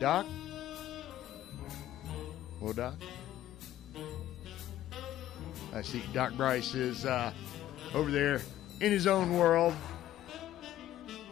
Doc? Well, Doc? I see Doc Bryce is uh, over there in his own world.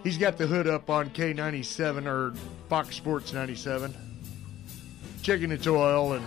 He's got the hood up on K97 or Fox Sports 97, checking its oil and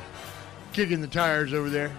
kicking the tires over there.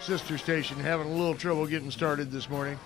Sister station having a little trouble getting started this morning.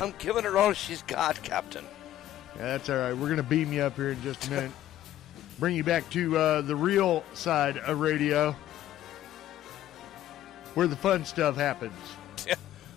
I'm giving her all she's got, Captain. Yeah, that's all right. We're going to beam you up here in just a minute. Bring you back to uh, the real side of radio where the fun stuff happens.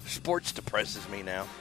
Sports depresses me now.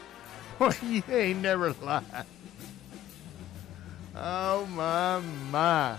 Well, you ain't never lied. Oh, my, my.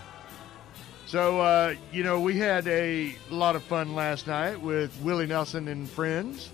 So, uh, you know, we had a lot of fun last night with Willie Nelson and friends,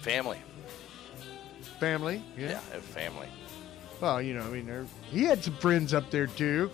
Family. family. Yeah, have family. Well, you know, I mean, there- he had some friends up there, too.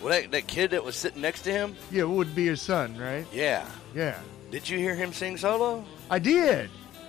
Well, that, that kid that was sitting next to him, Yeah, it would be his son, right? yeah. Yeah. Did you hear him sing solo? I did.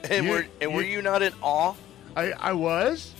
And You- were and were you- you not in awe? I, I was.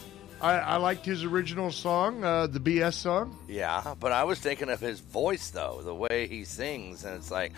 I, I liked his original song, uh, the BS song. Yeah, but I was thinking of his voice though, the way he sings, and it's like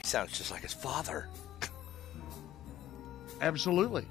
he sounds just like his father. Absolutely.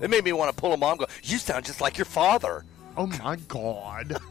It made me want to pull a mom. Go, you sound just like your father. Oh my God.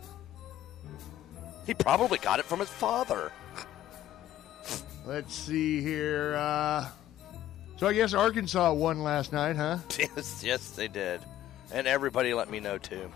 He probably got it from his father. Let's see here. Uh, so I guess Arkansas won last night, huh? yes, yes, they did, and everybody let me know too.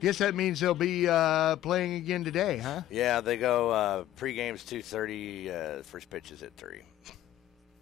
Guess that means they'll be uh, playing again today, huh? Yeah, they go uh, pre-game's two thirty. Uh, first pitch is at three.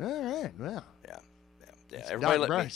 All right. Well, Yeah, yeah, yeah. Everybody Doc let me.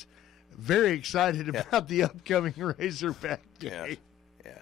Very excited Yeah. about the upcoming Razorback Yes, game. yes.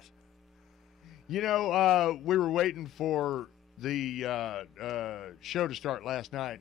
You know, uh, we were waiting for the uh, uh, show to start last night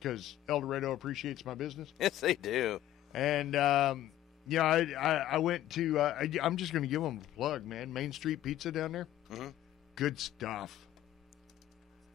because El Dorado appreciates my business. Yes, they do. And um, you know, I I, I went to. Uh, I, I'm just going to give them a plug, man. Main Street Pizza down there, Mhm. good stuff.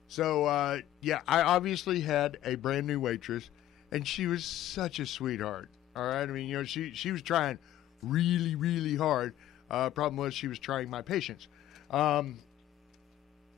So uh, yeah, I obviously had a brand new waitress, and she was such a sweetheart. All right, I mean, you know, she she was trying really really hard. Uh, problem was she was trying my patience. Um,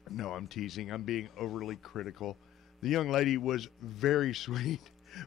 no, I'm teasing. I'm being overly critical. The young lady was very sweet,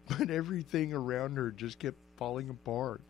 but everything around her just kept falling apart.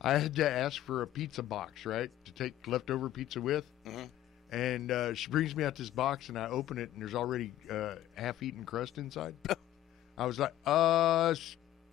I had to ask for a pizza box, right, to take leftover pizza with. Mhm. And uh, she brings me out this box, and I open it, and there's already uh, half-eaten crust inside. I was like, "Uh,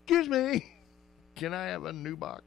excuse me, can I have a new box?"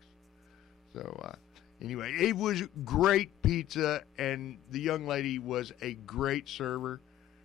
So uh, anyway, it was great pizza, and the young lady was a great server.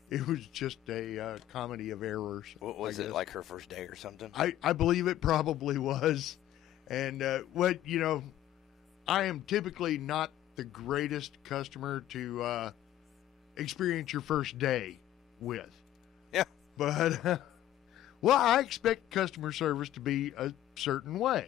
It was just a uh, comedy of errors. What was it like her first day or something? I, I believe it probably was. And uh, what, you know, I am typically not the greatest customer to uh, experience your first day with. Yeah. But, uh, well, I expect customer service to be a certain way.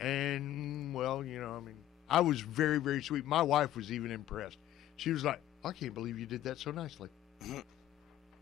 And, well, you know, I mean, I was very, very sweet. My wife was even impressed. She was like, I can't believe you did that so nicely. Mhm.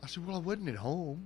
I said, Well, I wasn't at home.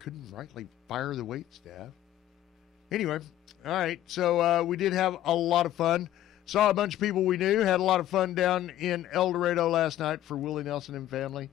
Couldn't rightly fire the wait staff. Anyway, all right. So uh, we did have a lot of fun. Saw a bunch of people we knew. Had a lot of fun down in El Dorado last night for Willie Nelson and family.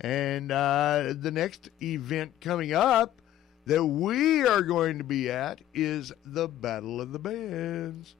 And uh, the next event coming up that we are going to be at is the Battle of the Bands.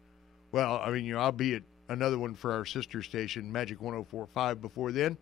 Well, I mean, you know, I'll be at another one for our sister station, Magic 1045, before then.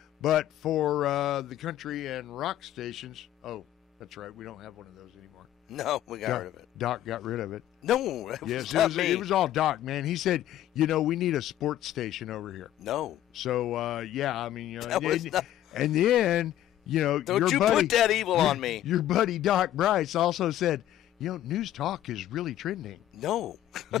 But for uh, the country and rock stations, oh, that's right, we don't have one of those anymore. no, we got Doc, rid of it. Doc got rid of it. No, it was Yes, it was, it was all Doc, man. He said, you know, we need a sports station over here. no. So, uh, yeah, I mean, you know, That and, was not- and then, you know, Don't your you buddy, put that evil your- on me? Your buddy Doc Bryce also said, you know, News Talk is really trending. No.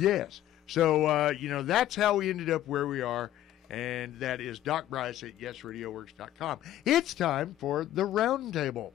yes. So, uh, you know, that's how we ended up where we are. And that is Doc Bryce at YesRadioWorks.com. It's time for the roundtable.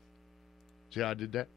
See how I did that?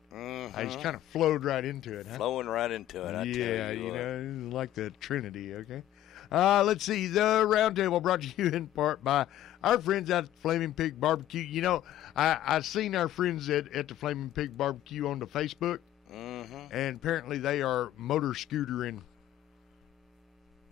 I just Mhm. kind of flowed right into it, huh? Flowing right into it. I yeah, tell you, you know, like the Trinity, okay? Uh, let's see. The roundtable brought to you in part by our friends at Flaming Pig Barbecue. You know, I, I've seen our friends at, at the Flaming Pig Barbecue on the Facebook, Mhm. and apparently they are motor scootering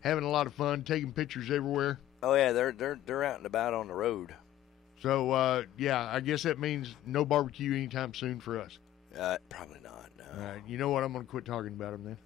having a lot of fun, taking pictures everywhere. Oh yeah, they're they're they're out and about on the road. So uh, yeah, I guess that means no barbecue anytime soon for us. Uh, probably not. No. All right, you know what? I'm going to quit talking about them then.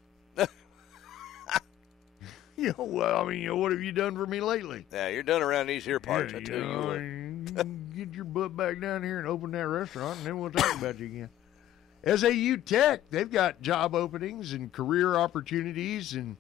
you know, well, I mean, you know, what have you done for me lately? Yeah, you're done around these here parts. Yeah, I tell you you. what. get your butt back down here and open that restaurant, and then we'll talk about you again. SAU Tech, they've got job openings and career opportunities and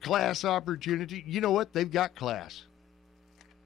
class opportunity. You know what? They've got class.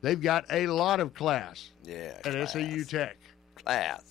They've got a lot of class Yeah. at class. SAU Tech. Class.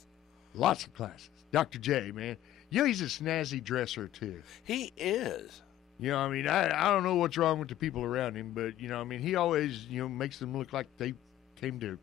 Lots of classes. Dr. J, man. You know, he's a snazzy dresser, too. He is. You know, I mean, I, I don't know what's wrong with the people around him, but, you know, I mean, he always, you know, makes them look like they came to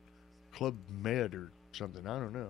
Club Med or something. I don't know.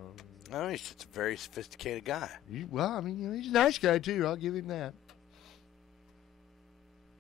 No, he's just a very sophisticated guy. He, well, I mean, you know, he's a nice guy, too. I'll give him that.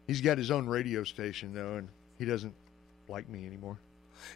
He's got his own radio station, though, and he doesn't like me anymore.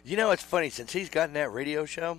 You know, it's funny since he's gotten that radio show.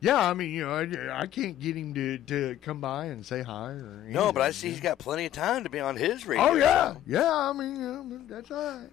Yeah, I mean, you know, I, I can't get him to, to come by and say hi or anything. No, but I see he's got plenty of time to be on his radio. Oh, yeah. show. Yeah, I mean, you know, that's all right.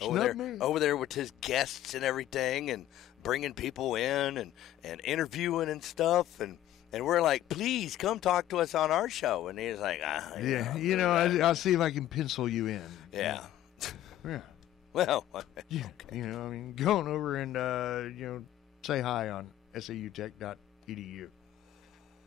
Over there, me. over there with his guests and everything, and bringing people in and, and interviewing and stuff, and and we're like, please come talk to us on our show, and he's like, ah, Yeah, you know, I, I'll see if I can pencil you in. yeah. Yeah. Well, Yeah. You know, I mean, going over and, uh, you know, say hi on sautech.edu.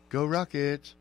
Go Rockets.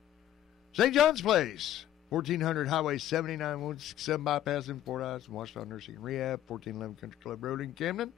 St. John's Place, 1400 Highway 79, 167 bypass in Fordyce, Washington Nursing and Rehab, 1411 Country Club Road in Camden.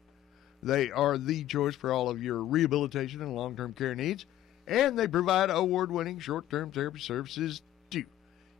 They are the choice for all of your rehabilitation and long term care needs, and they provide award winning short term therapy services too.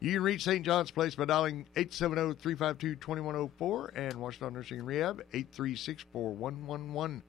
You can reach St. John's Place by dialing 870 352 2104 and Washington Nursing and Rehab 836 4111.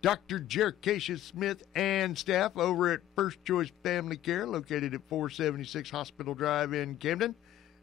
Dr. Jerkatius Smith and staff over at First Choice Family Care, located at 476 Hospital Drive in Camden.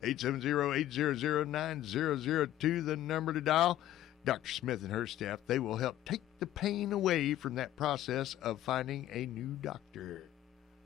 870-800-9002, the number to dial. Dr. Smith and her staff, they will help take the pain away from that process of finding a new doctor.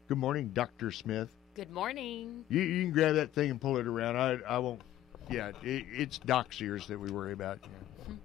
Good morning, Dr. Smith. Good morning. You, you can grab that thing and pull it around. I, I won't. Yeah, it, it's Doc's ears that we worry about. I-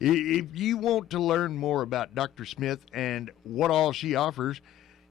If you want to learn more about Dr. Smith and what all she offers,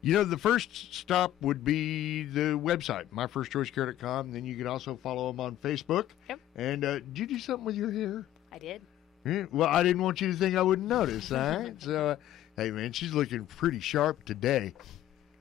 you know, the first stop would be the website, myfirstchoicecare.com. Then you can also follow them on Facebook. Yep. And uh, did you do something with your hair? I did. Yeah, Well, I didn't want you to think I wouldn't notice, all right? So, uh, hey, man, she's looking pretty sharp today.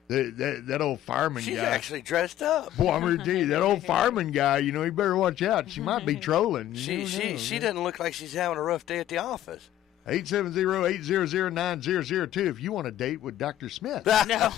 That, that, that old fireman she's guy. actually dressed up. Boy, I'm going to tell you, that old fireman guy, you know, you better watch out. She might be trolling. You She never she know, she doesn't look like she's having a rough day at the office. 870-800-9002 if you want a date with Dr. Smith. No,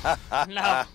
no.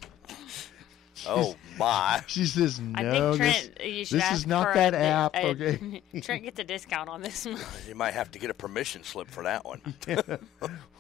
Oh my! She says, no. I no, think this, Trent. you should this ask is not that a, app, a- okay? Trent gets a discount on this. one. You might have to get a permission slip for that one.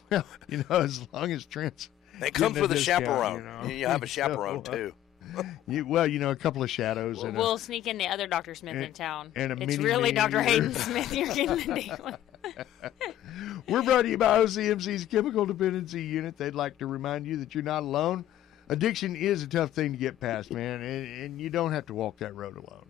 well, you know, as long as Trent's... It comes a with a chaperone. you know. You have a chaperone So, uh, too. You, well, you know, a couple of shadows. and a- we'll sneak in the other Dr. Smith and- in town. and a it's mini really. Dr. Hayden Smith you're getting the deal. We're brought to you by OCMC's Chemical Dependency Unit. They'd like to remind you that you're not alone. Addiction is a tough thing to get past, man, and, and you don't have to walk that road alone.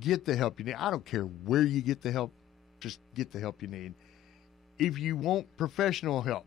Get the help you need. I don't care where you get the help, just get the help you need. If you want professional help,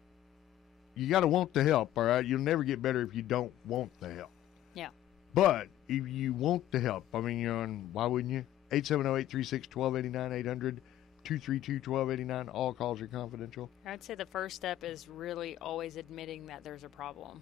you got to want the help, all right? You'll never get better if you don't want the help. Yeah. But if you want the help, I mean, you know, why wouldn't you? 870-836-1289, 800 232 1289. All calls are confidential. I'd say the first step is really always admitting that there's a problem.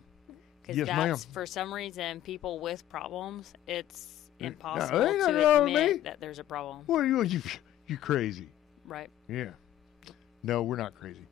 Because Yes, that's, ma'am. for some reason, people with problems, it's impossible wrong to admit that there's a problem. Well, you, you, you crazy? Right. Yeah. No, we're not crazy.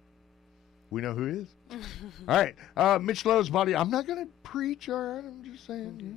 We know who is. all right. Uh, Mitch Lowe's Body. I'm not going to preach, all right? I'm just saying. yeah.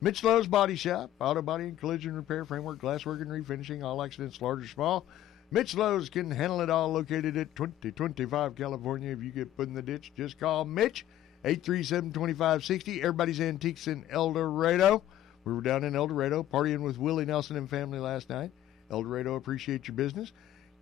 Mitch Lowe's Body Shop. Auto body and collision repair, framework, glasswork, and refinishing. All accidents, large or small. Mitch Lowe's can handle it all. Located at 2025 California. If you get put in the ditch, just call Mitch. 837-2560. Everybody's Antiques in El Dorado. We were down in El Dorado partying with Willie Nelson and family last night. El Dorado appreciate your business.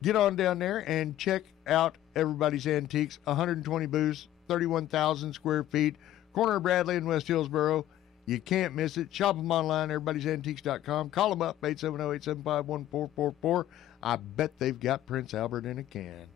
Get on down there and check out Everybody's Antiques. 120 booths, 31,000 square feet, corner of Bradley and West Hillsboro. You can't miss it. Shop them online, everybody'santiques.com. Call them up, 870-875-1444. I bet they've got Prince Albert in a can.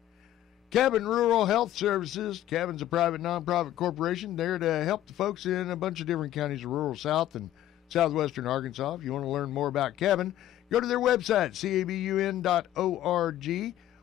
Cabun Rural Health Services. Cabun's a private nonprofit corporation there to help the folks in a bunch of different counties of rural South and southwestern Arkansas. If you want to learn more about Cabun, go to their website, cabun.org,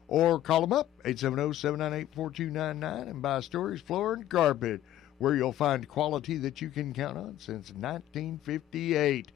or call them up, 870-798-4299, and buy stories, floor, and carpet, where you'll find quality that you can count on since 1958.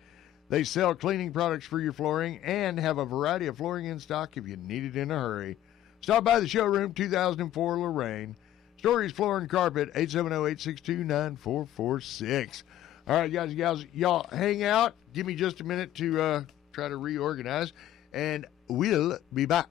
They sell cleaning products for your flooring and have a variety of flooring in stock if you need it in a hurry. Stop by the showroom, 2004 Lorraine. Stories, Floor, and Carpet, 870-862-9446. All right, guys gals, y'all hang out. Give me just a minute to uh, try to reorganize, and we'll be back.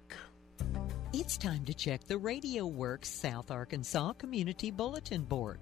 It's time to check the Radio Works South Arkansas Community Bulletin Board.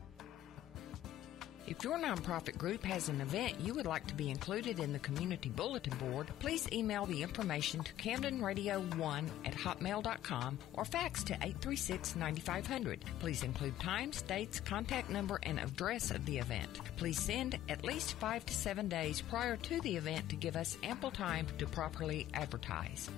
If your nonprofit group has an event you would like to be included in the community bulletin board, please email the information to CamdenRadio1 at hotmail.com or fax to 836-9500. Please include times, dates, contact number, and address of the event. Please send at least five to seven days prior to the event to give us ample time to properly advertise.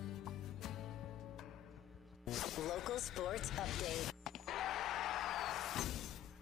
Local sports update.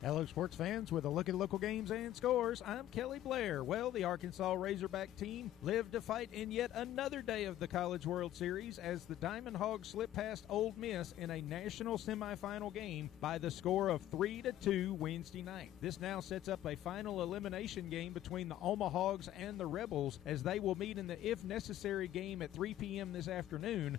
Hello, sports fans, with a look at local games and scores. I'm Kelly Blair. Well, the Arkansas Razorback team lived to fight in yet another day of the College World Series as the Diamond Hogs slipped past Ole Miss in a national semifinal game by the score of 3 to 2 Wednesday night. This now sets up a final elimination game between the Omahogs and the Rebels as they will meet in the if necessary game at 3 p.m. this afternoon.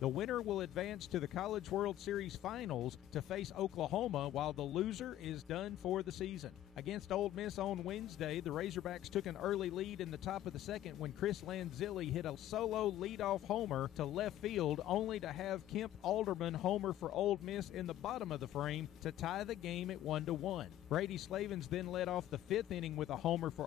The winner will advance to the College World Series finals to face Oklahoma while the loser is done for the season. Against Ole Miss on Wednesday, the Razorbacks took an early lead in the top of the second when Chris Lanzilli hit a solo leadoff homer to left field, only to have Kemp Alderman homer for Ole Miss in the bottom of the frame to tie the game at 1 to 1. Brady Slavens then led off the fifth inning with a homer for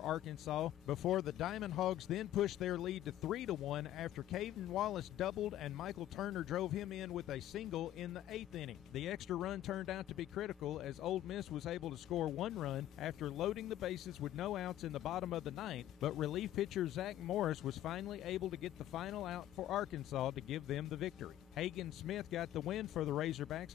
Arkansas before the Diamond Hogs then pushed their lead to 3 to 1 after Cayden Wallace doubled and Michael Turner drove him in with a single in the eighth inning. The extra run turned out to be critical as Ole Miss was able to score one run after loading the bases with no outs in the bottom of the ninth, but relief pitcher Zach Morris was finally able to get the final out for Arkansas to give them the victory. Hagen Smith got the win for the Razorbacks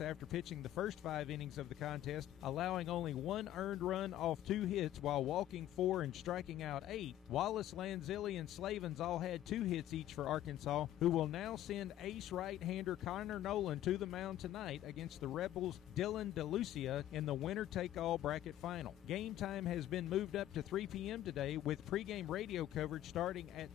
after pitching the first five innings of the contest, allowing only one earned run off two hits while walking four and striking out eight. Wallace, Lanzilli, and Slavens all had two hits each for Arkansas, who will now send ace right-hander Connor Noland to the mound tonight against the Rebels' Dylan DeLucia in the winner-take-all bracket final. Game time has been moved up to 3 p.m. today with pregame radio coverage starting at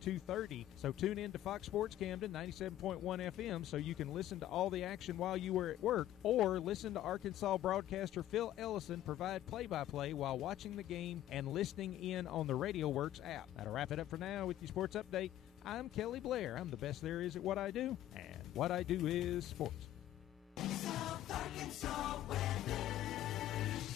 2:30. So tune in to Fox Sports Camden 97.1 FM so you can listen to all the action while you were at work, or listen to Arkansas broadcaster Phil Elson provide play-by-play while watching the game and listening in on the Radio Works app. That'll wrap it up for now with your sports update. I'm Kelly Blair. I'm the best there is at what I do, and what I do is sports.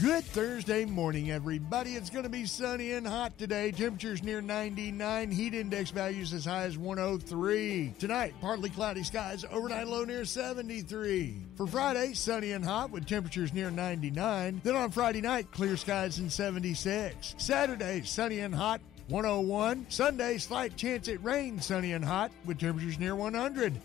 Good Thursday morning, everybody. It's going to be sunny and hot today. Temperatures near 99. Heat index values as high as 103. Tonight, partly cloudy skies. Overnight low near 73. For Friday, sunny and hot with temperatures near 99. Then on Friday night, clear skies and 76. Saturday, sunny and hot. 101. Sunday, slight chance it rains, sunny and hot, with temperatures near 100.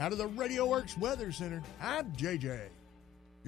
Out of the Radio Works Weather Center, I'm JJ.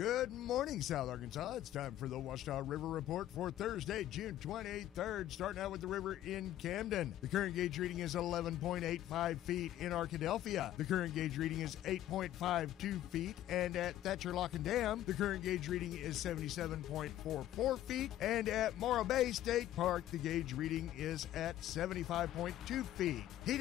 Good morning, South Arkansas. It's time for the Ouachita River Report for Thursday, June 23rd. Starting out with the river in Camden. The current gauge reading is 11.85 feet in Arkadelphia. The current gauge reading is 8.52 feet. And at Thatcher Lock and Dam, the current gauge reading is 77.44 feet. And at Moro Bay State Park, the gauge reading is at 75.2 feet. Heat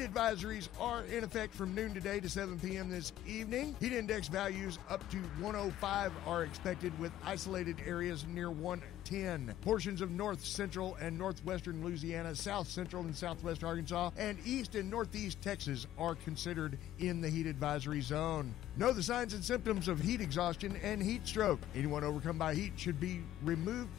advisories are in effect from noon today to 7 p.m. this evening. Heat index values up to 105 are expected with isolated areas near 110. Portions of north central and northwestern Louisiana, south central and southwest Arkansas, and east and northeast Texas are considered in the heat advisory zone. Know the signs and symptoms of heat exhaustion and heat stroke. Anyone overcome by heat should be removed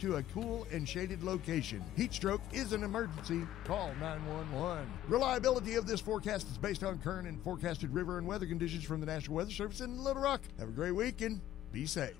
to a cool and shaded location. Heat stroke is an emergency. Call 911. Reliability of this forecast is based on current and forecasted river and weather conditions from the National Weather Service in Little Rock. Have a great weekend. Be safe.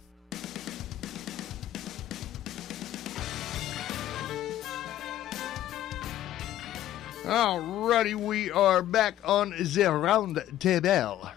Alrighty, we are back on the round table.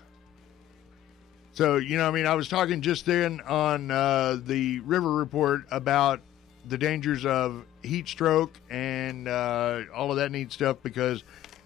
So, you know, I mean, I was talking just then on uh, the River Report about the dangers of heat stroke and uh, all of that neat stuff because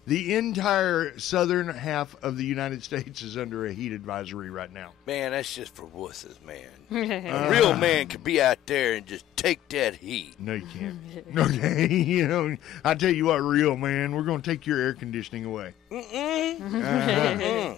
the entire southern half of the United States is under a heat advisory right now. Man, that's just for wusses, man. Uh, A real man could be out there and just take that heat. No, you can't. okay, you know, I tell you what, real man, we're going to take your air conditioning away. Mm-mm. Uh-huh.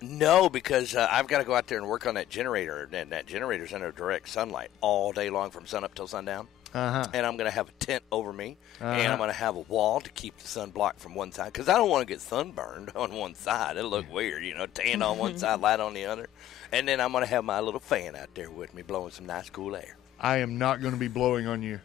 No, because uh, I've got to go out there and work on that generator, and that generator's under direct sunlight all day long from sunup till sundown. Uh-huh. And I'm going to have a tent over me, and Uh-huh. I'm going to have a wall to keep the sun blocked from one side because I don't want to get sunburned on one side. It'll look weird, you know, tan on one side, light on the other. And then I'm going to have my little fan out there with me, blowing some nice cool air. I am not going to be blowing on you.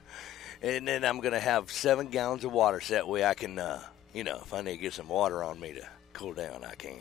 And then I'm going to have seven gallons of water, so that way I can, uh, you know, if I need to get some water on me to cool down, I can.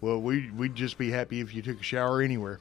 Well, we, we'd just be happy if you took a shower anywhere.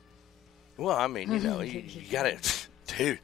Well, I mean, you know, you, you got to, dude.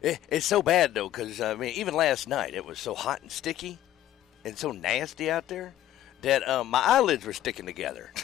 it's so bad though, because I mean, even last night it was so hot and sticky, and so nasty out there that um, my eyelids were sticking together.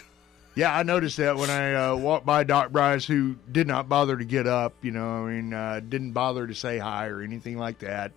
Yeah, I noticed that when I uh, walked by Doc Bryce, who did not bother to get up. You know, I mean, uh, didn't bother to say hi or anything like that.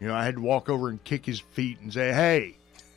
You know, I had to walk over and kick his feet and say, "Hey,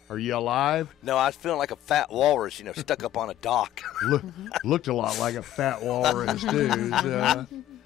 are you alive?" no, I was feeling like a fat walrus, you know, stuck up on a dock. Look, looked a lot like a fat walrus too. Uh,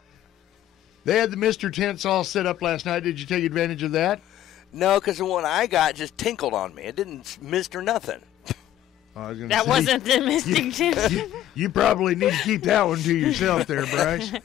they had the Mister Tents all set up last night. Did you take advantage of that? No, because the one I got just tinkled on me. It didn't mist or nothing. I was That say, wasn't the Mystic Tip. you, you probably need to keep that one to yourself there, Bryce.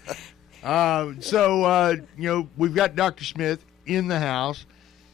Uh, so, uh, you know, we've got Dr. Smith in the house,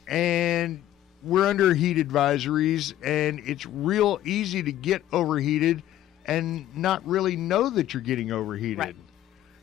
and we're under heat advisories, and it's real easy to get overheated and not really know that you're getting overheated. Right.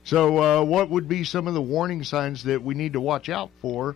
So, uh, what would be some of the warning signs that we need to watch out for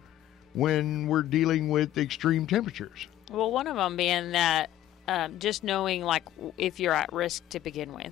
when we're dealing with extreme temperatures? Well, one of them being that um, just knowing like if you're at risk to begin with,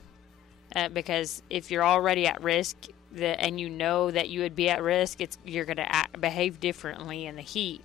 uh, because if you're already at risk the, and you know that you would be at risk, it's you're going to behave differently in the heat.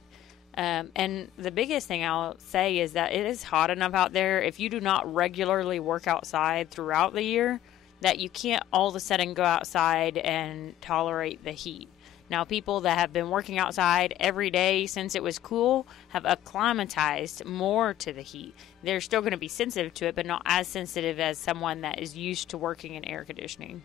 Um, and the biggest thing I'll say is that it is hot enough out there. If you do not regularly work outside throughout the year, that you can't all of a sudden go outside and tolerate the heat. Now, people that have been working outside every day since it was cool have acclimatized more to the heat. They're still going to be sensitive to it, but not as sensitive as someone that is used to working in air conditioning.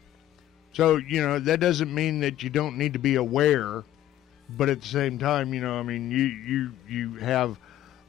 So, you know, that doesn't mean that you don't need to be aware, but at the same time, you know, I mean, you you you have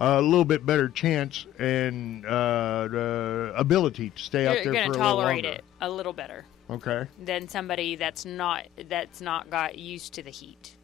a little bit better chance and uh, ability to stay out You're there going to tolerate it a little better Okay. than somebody that's not that's not got used to the heat.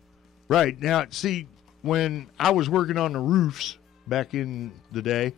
Right. Now, see, when I was working on the roofs back in the day,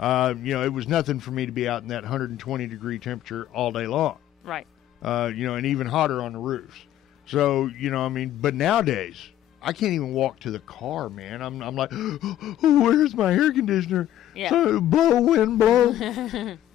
uh, you know, it was nothing for me to be out in that 120 degree temperature all day long. Right. uh, you know, and even hotter on the roofs. So, you know, I mean, but nowadays, I can't even walk to the car, man. I'm, I'm like, oh, where's my air conditioner? Yeah. So, blow, wind, blow.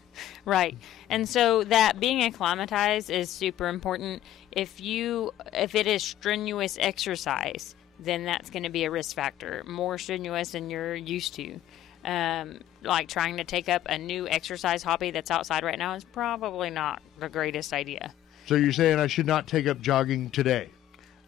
Right. And so that being acclimatized is super important. If you if it is strenuous exercise, then that's going to be a risk factor, more strenuous than you're used to. Um, like trying to take up a new exercise hobby that's outside right now is probably not the greatest idea. so you're saying I should not take up jogging today?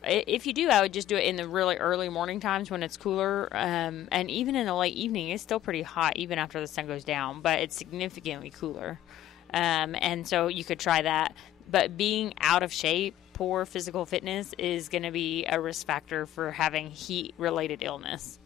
If you do, I would just do it in the really early morning times when it's cooler, um, and even in the late evening, it's still pretty hot even after the sun goes down, but it's significantly cooler. Um, and so you could try that. But being out of shape, poor physical fitness is going to be a risk factor for having heat-related illness.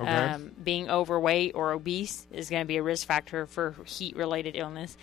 Okay. Um, being overweight or obese is going to be a risk factor for heat-related illness.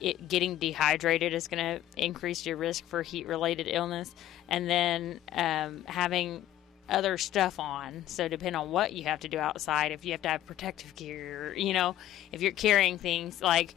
It, getting dehydrated is going to increase your risk for heat-related illness, and then um, having other stuff on. So depending on what you have to do outside, if you have to have protective gear, you know, if you're carrying things like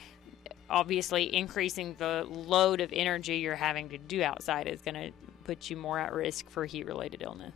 obviously increasing the load of energy you're having to do outside is going to put you more at risk for heat-related illness.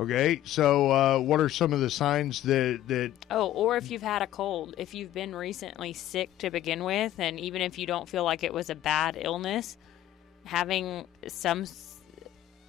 Okay. So, uh, what are some of the signs that, that, Oh, or if you've had a cold, if you've been recently sick to begin with, and even if you don't feel like it was a bad illness, having some s-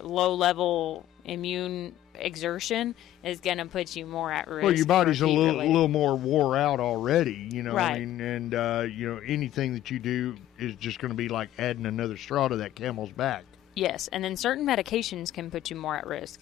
low level immune exertion is going to put you more at risk. Well, your body's a little, little more wore out already, you know. I Right. mean, and uh, you know, anything that you do is just going to be like adding another straw to that camel's back. Yes, and then certain medications can put you more at risk.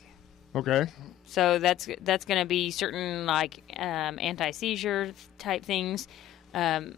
Okay. So that's that's going to be certain like um, anti seizure type things. Um,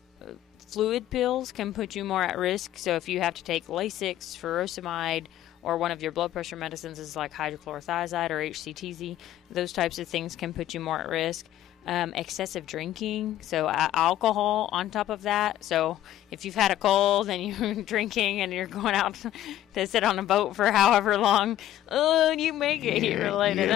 fluid pills can put you more at risk. So if you have to take Lasix, furosemide, or one of your blood pressure medicines is like hydrochlorothiazide or HCTZ, those types of things can put you more at risk. Um, excessive drinking, so uh, alcohol on top of that. So if you've had a cold and you're drinking and you're going out to sit on a boat for however long, oh, you may get heat related you,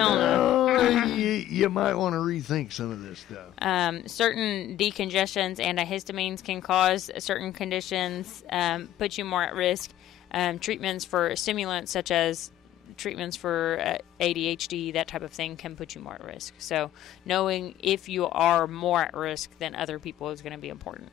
illness. know, you, you might want to rethink some of this stuff. Um, certain decongestions, antihistamines can cause certain conditions, um, put you more at risk. Um, treatments for stimulants, such as treatments for uh, ADHD, that type of thing, can put you more at risk. So, knowing if you are more at risk than other people is going to be important.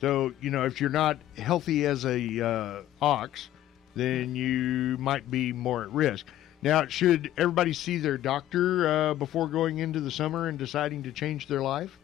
So you know, if you're not healthy as a uh, ox, then you might be more at risk. Now, should everybody see their doctor uh, before going into the summer and deciding to change their life?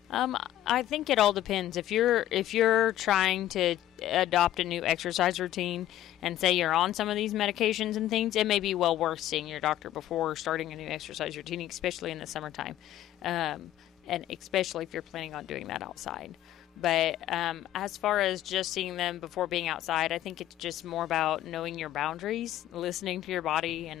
Um, I think it all depends. If you're if you're trying to adopt a new exercise routine and say you're on some of these medications and things, it may be well worth seeing your doctor before starting a new exercise routine, especially in the summertime, um, and especially if you're planning on doing that outside. But um, as far as just seeing them before being outside, I think it's just more about knowing your boundaries, listening to your body, and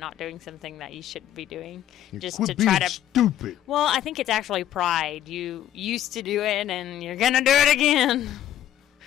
not doing something that you shouldn't be doing. just to try to stupid. well, I think it's actually pride. You used to do it, and you're gonna do it again,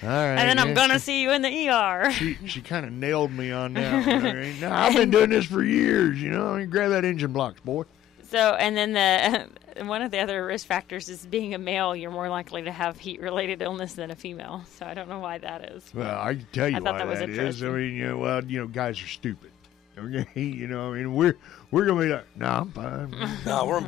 All right, and then I'm gonna see you in the ER. She, she kind of nailed me on that. right? I've been doing this for years, you know. You grab that engine blocks, boy. So, and then the one of the other risk factors is being a male. You're more likely to have heat-related illness than a female. So I don't know why that is. Well, I can tell you I thought why that was that is. I mean, you know, well, you know, guys are stupid. Okay, you know, I mean, we're we're gonna be like, no, I'm fine. No, we're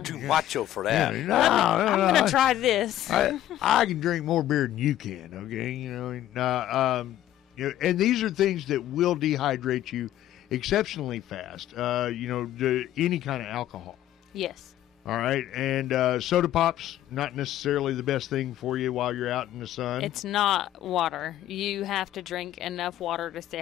too macho for Yeah, that. no, I'm no, no, gonna I- try this. I, I can drink more beer than you can. Okay, you know, and, uh, um, you know, and these are things that will dehydrate you exceptionally fast. Uh, you know, any kind of alcohol. yes. All right, and uh, soda pops not necessarily the best thing for you while you're out in the sun. It's not water. You have to drink enough water to stay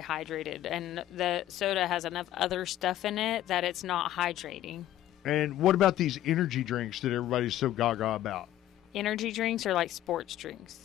hydrated, and the soda has enough other stuff in it that it's not hydrating. and what about these energy drinks that everybody's so gaga about? Energy drinks are like sports drinks.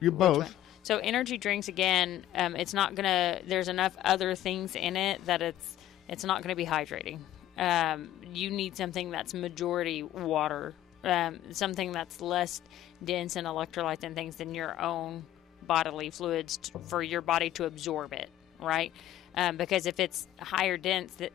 You both. So energy drinks again, um, it's not gonna. There's enough other things in it that it's it's not gonna be hydrating. Um, you need something that's majority water, um, something that's less dense in electrolytes and things than your own bodily fluids t- for your body to absorb it, right? Um, because if it's higher dense th-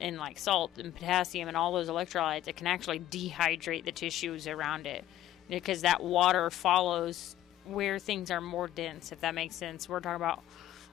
in like salt and potassium and all those electrolytes, it can actually dehydrate the tissues around it because that water follows where things are more dense. If that makes sense, we're talking about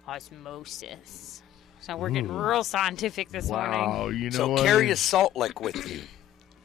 osmosis. So we're getting real scientific this morning. Wow, you know So what? carry a salt lick with you.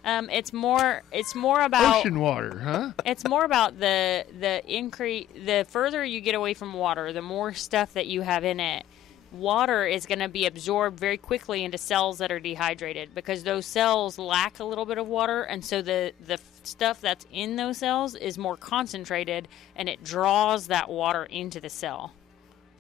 Um, it's more. It's more about. ocean water, huh? It's more about the the increase. The further you get away from water, the more stuff that you have in it. Water is going to be absorbed very quickly into cells that are dehydrated because those cells lack a little bit of water, and so the the stuff that's in those cells is more concentrated, and it draws that water into the cell.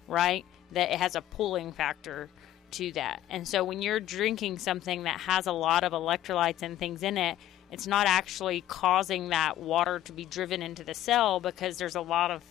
Right? That it has a pulling factor to that. And so when you're drinking something that has a lot of electrolytes and things in it, it's not actually causing that water to be driven into the cell because there's a lot of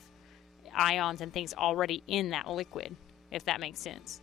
ions and things already in that liquid, if that makes sense.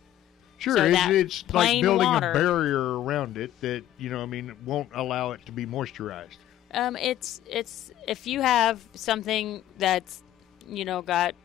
Sure, So it's, it's like building water- a barrier around it that you know. I mean, won't allow it to be moisturized. Um, it's it's if you have something that's you know got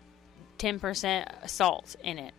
ten percent salt in it,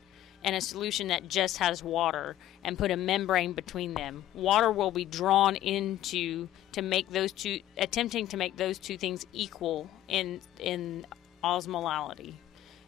and a solution that just has water, and put a membrane between them, water will be drawn into to make those two attempting to make those two things equal in in osmolality,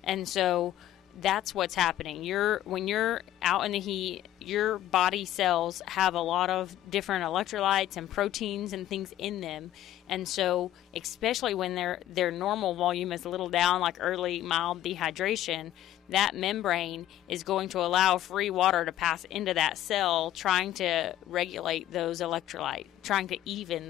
and so that's what's happening. You're when you're out in the heat, your body cells have a lot of different electrolytes and proteins and things in them. And so, especially when their their normal volume is a little down like early mild dehydration, that membrane is going to allow free water to pass into that cell, trying to regulate those electrolytes, trying to even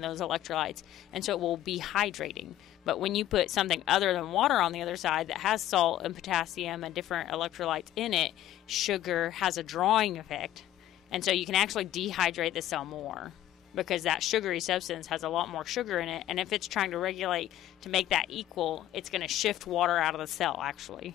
those electrolytes, and so it will be hydrating. But when you put something other than water on the other side that has salt and potassium and different electrolytes in it, sugar has a drawing effect. And so you can actually dehydrate the cell more because that sugary substance has a lot more sugar in it. And if it's trying to regulate to make that equal, it's going to shift water out of the cell actually.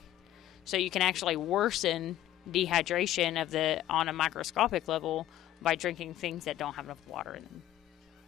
So you can actually worsen dehydration of the on a microscopic level by drinking things that don't have enough water in them.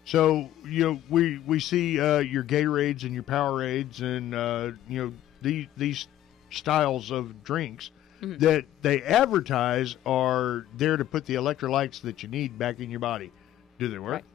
So you know we we see uh, your Gatorades and your Powerades and uh, you know these these styles of drinks Mhm. that they advertise are there to put the electrolytes that you need back in your body. Do they work? Right.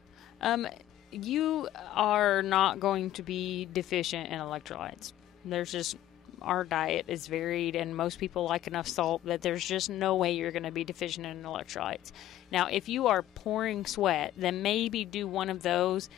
Um, you are not going to be deficient in electrolytes. There's just our diet is varied, and most people like enough salt that there's just no way you're going to be deficient in electrolytes. Now, if you are pouring sweat, then maybe do one of those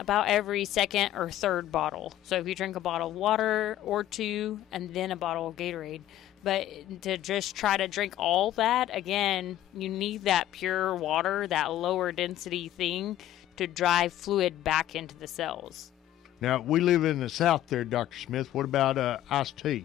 about every second or third bottle. So if you drink a bottle of water or two, and then a bottle of Gatorade. But to just try to drink all that again, you need that pure water, that lower density thing, to drive fluid back into the cells. Now we live in the South, there, Doctor Smith. What about uh, iced tea?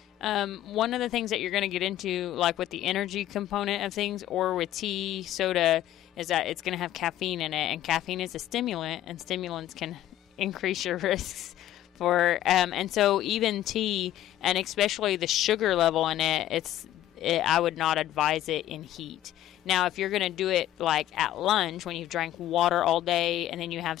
Um, one of the things that you're going to get into, like with the energy component of things, or with tea, soda, is that it's going to have caffeine in it, and caffeine is a stimulant, and stimulants can increase your risks for. Um, and so even tea, and especially the sugar level in it, it's it, I would not advise it in heat. Now, if you're going to do it like at lunch when you've drank water all day and then you have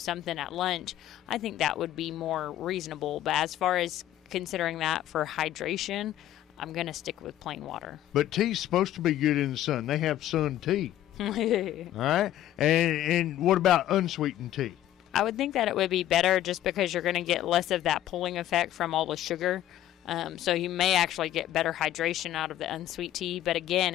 something at lunch, I think that would be more reasonable. But as far as considering that for hydration, I'm going to stick with plain water. But tea's supposed to be good in the sun. They have sun tea. All right. And and what about unsweetened tea? I would think that it would be better just because you're going to get less of that pulling effect from all the sugar. Um, so you may actually get better hydration out of the unsweet tea, but again,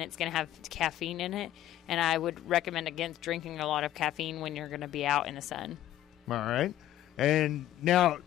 it's going to have caffeine in it, and I would recommend against drinking a lot of caffeine when you're going to be out in the sun. All right. And now,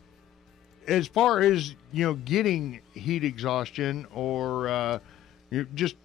as far as you know, getting heat exhaustion or uh, just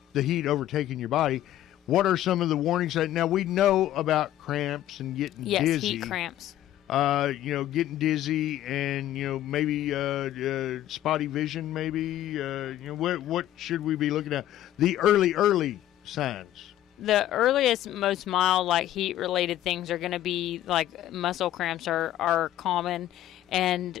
the heat overtaking your body, what are some of the warnings that now we know about cramps and getting Yes, dizzy? Yes, heat cramps. Uh, you know, getting dizzy and you know maybe uh, uh, spotty vision. Maybe uh, you know what what should we be looking at? The early early signs. the earliest, most mild, like heat related things are going to be like muscle cramps are, are common, and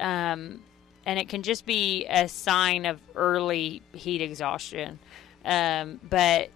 um, and it can just be a sign of early heat exhaustion. Um, but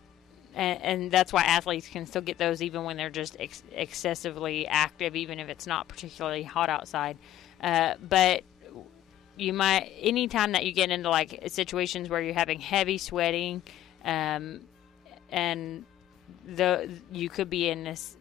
and, and that's why athletes can still get those even when they're just ex- excessively active, even if it's not particularly hot outside. Uh, but you might anytime that you get into like situations where you're having heavy sweating um, and the you could be in this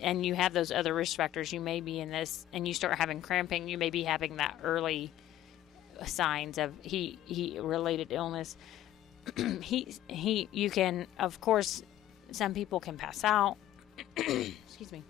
and you have those other risk factors you may be in this and you start having cramping you may be having that early signs of heat heat related illness he he you can of course some people can pass out. Excuse me.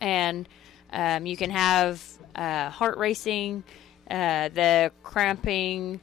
And um, you can have uh, heart racing uh, the cramping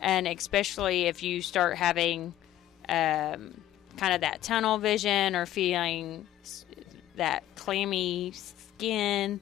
and especially if you start having um, kind of that tunnel vision or feeling that clammy skin,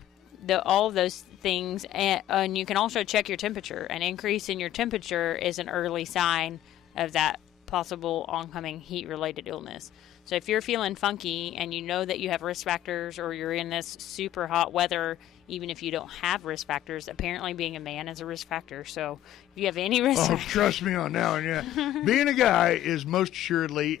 the all of those things, and, and you can also check your temperature. An increase in your temperature is an early sign of that possible oncoming heat-related illness. So if you're feeling funky and you know that you have risk factors or you're in this super hot weather, even if you don't have risk factors, apparently being a man is a risk factor. So if you have any risk Oh, factors, trust me on that one. Yeah, being a guy is most assuredly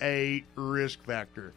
a risk factor.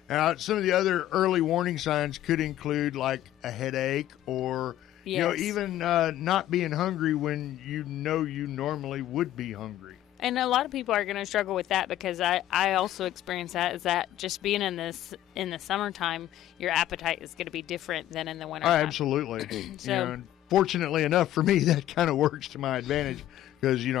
Now, some of the other early warning signs could include like a headache or you know even uh, not being hungry when you know you normally would be hungry. And a lot of people are going to struggle with that because I, I also experience that is that just being in this in the summertime, your appetite is going to be different than in the winter. Oh, absolutely. So- you know, and fortunately enough for me, that kind of works to my advantage because you know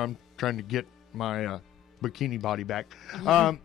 I'm trying to get my uh, bikini body back. Um,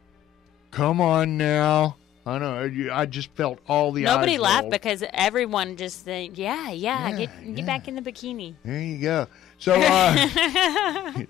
come on now, I know. I just felt all the Nobody eyes laughed roll. because everyone just think, yeah, yeah, Yeah, get yeah. get back in the bikini. There you go. So, uh,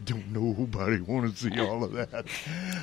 don't know. nobody want to see all of that.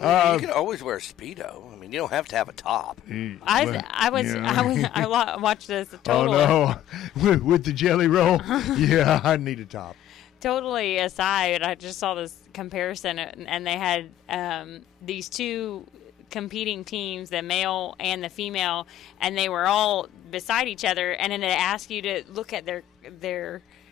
Well, you can always wear a speedo. I mean, you don't have to have a top. I, I was you know. I was I watched this Oh no, with, with the jelly roll. yeah, I need a top. totally aside. I just saw this comparison, and and they had um, these two competing teams, the male and the female, and they were all beside each other, and then it asked you to look at their their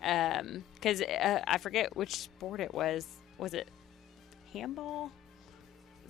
because uh, I forget which sport it was. Was it handball?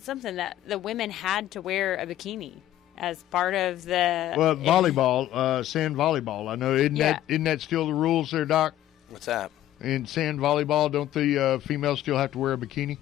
Something that the women had to wear a bikini as part of the Well, volleyball, uh, sand volleyball. I know. Isn't Yeah. that isn't that still the rules there, Doc? What's that? In sand volleyball, don't the uh, females still have to wear a bikini?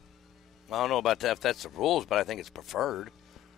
I don't know about that if that's the rules, but I think it's preferred.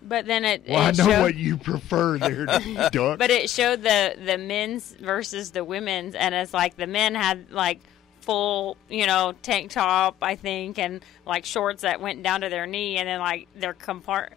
But then it, Well, I it know showed, what you prefer there, Duck. but it showed the the men's versus the women's, and it's like the men had like full, you know, tank top, I think, and like shorts that went down to their knee, and then like their compart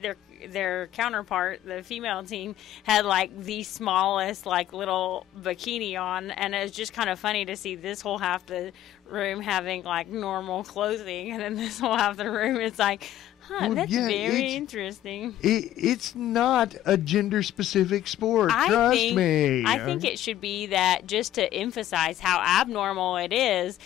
their their counterpart, the female team, had like the smallest like little bikini on, and it was just kind of funny to see this whole half the room having like normal clothing, and then this whole half the room it's like, huh, Well, that's yeah, very interesting. it, it's not a gender specific sport. I Trust think, me. I think it should be that just to emphasize how abnormal it is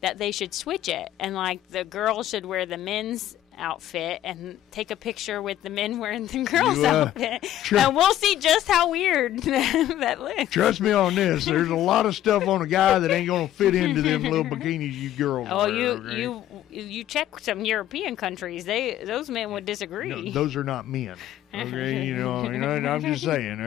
that they should switch it and like the girls should wear the men's outfit and take a picture with the men wearing the girls' You, uh, outfit tr- and we'll see just how weird that looks. Trust me on this. There's a lot of stuff on a guy that ain't gonna fit into them little bikinis you girls Oh, wear. you okay? you you check some European countries. They those men would No, disagree. those are not men. Okay, you know, you know, I'm just saying. All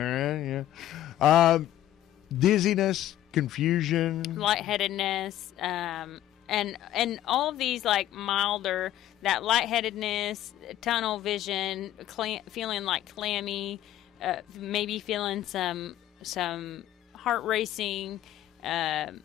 right, yeah. Um, dizziness, confusion. lightheadedness, um, and and all of these like milder that lightheadedness, tunnel vision, feeling like clammy, uh, maybe feeling some some heart racing, um,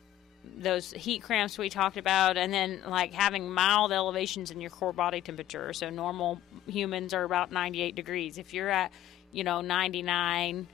those heat cramps we talked about, and then like having mild elevations in your core body temperature. So normal humans are about 98 degrees. If you're at you know 99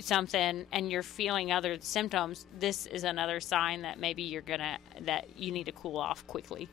something and you're feeling other symptoms, this is another sign that maybe you're gonna that you need to cool off quickly.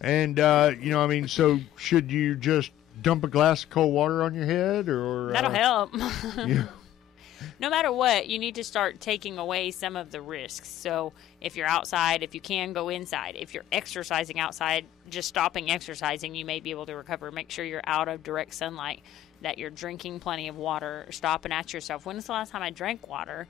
And uh, you know, I mean, so should you just dump a glass of cold water on your head, or That'll uh, help. Yeah. no matter what, you need to start taking away some of the risks. So if you're outside, if you can go inside, if you're exercising outside, just stopping exercising, you may be able to recover. Make sure you're out of direct sunlight, that you're drinking plenty of water, stop and ask yourself, when was the last time I drank water?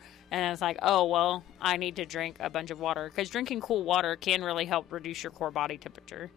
And it's like, oh, well, I need to drink a bunch of water because drinking cool water can really help reduce your core body temperature.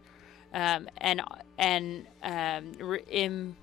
Um, and and um, re- in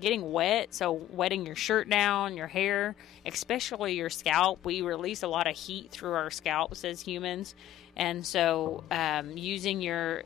getting wet, so wetting your shirt down, your hair, especially your scalp. We release a lot of heat through our scalps as humans, and so um, using your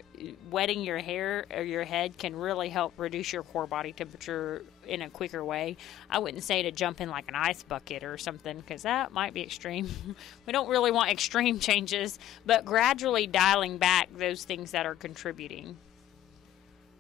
wetting your hair or your head can really help reduce your core body temperature in a quicker way. I wouldn't say to jump in like an ice bucket or something because that might be extreme. we don't really want extreme changes, but gradually dialing back those things that are contributing.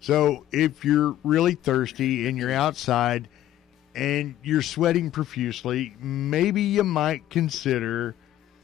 So if you're really thirsty and you're outside and you're sweating profusely, maybe you might consider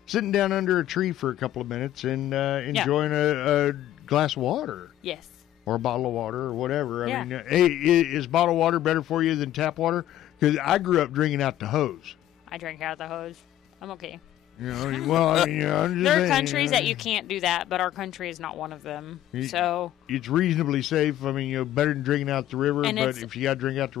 sitting down under a tree for a couple of minutes and uh, enjoying a, a glass of water Yes. Or a bottle of water or whatever. I Yeah. mean, uh, hey, is bottled water better for you than tap water? Because I grew up drinking out the hose. I drink out the hose. I'm okay. You know, well, I mean, you know, I'm just There are saying, countries know, that you can't do that, but our country is not one of them. You- So It's reasonably safe. I mean, you know, better than drinking out the river. And but if you got to drink out the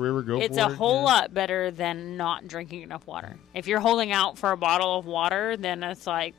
river, go for it's a it. whole lot better than not drinking enough water. If you're holding out for a bottle of water, then it's like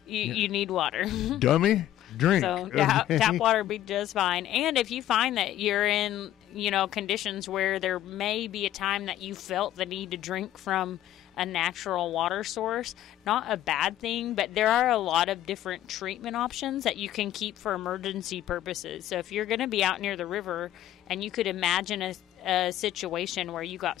you, you need water. Dummy, drink. So tap, tap water be just fine. And if you find that you're in, you know, conditions where there may be a time that you felt the need to drink from a natural water source, not a bad thing, but there are a lot of different treatment options that you can keep for emergency purposes. So if you're going to be out near the river and you could imagine a, a situation where you got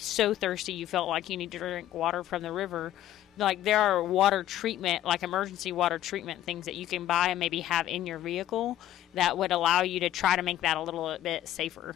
so thirsty you felt like you need to drink water from the river, like there are water treatment like emergency water treatment things that you can buy and maybe have in your vehicle that would allow you to try to make that a little bit safer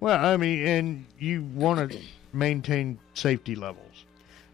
Well, I mean, and you want to maintain safety levels.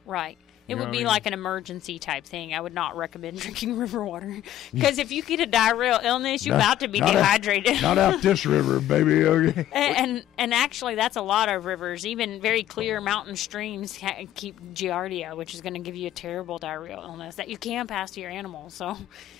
Right. It You know would what I be mean? like an emergency type thing. I would not recommend drinking river water because if you get a diarrheal illness, you're Not- about to be not out- dehydrated. Not out this river, baby. Okay. and, and and actually, that's a lot of rivers. Even very clear mountain streams ha- keep giardia, which is going to give you a terrible diarrheal illness that you can pass to your animals. So,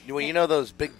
Well, you know those big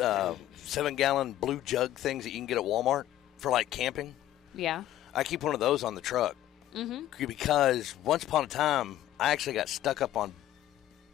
uh, seven gallon blue jug things that you can get at Walmart for like camping? yeah, I keep one of those on the truck mm-hmm. because once upon a time I actually got stuck up on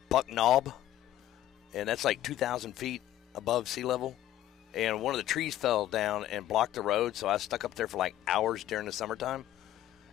Buck Knob, and that's like 2,000 feet above sea level. And one of the trees fell down and blocked the road, so I was stuck up there for like hours during the summertime.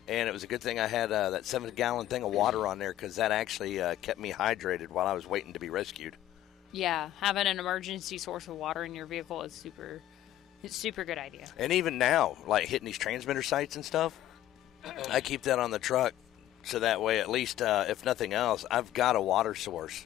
And it was a good thing I had uh, that seven gallon thing of water on there because that actually uh, kept me hydrated while I was waiting to be rescued. yeah, having an emergency source of water in your vehicle is super. It's super good idea. And even now, like hitting these transmitter sites and stuff, I keep that on the truck so that way, at least uh, if nothing else, I've got a water source.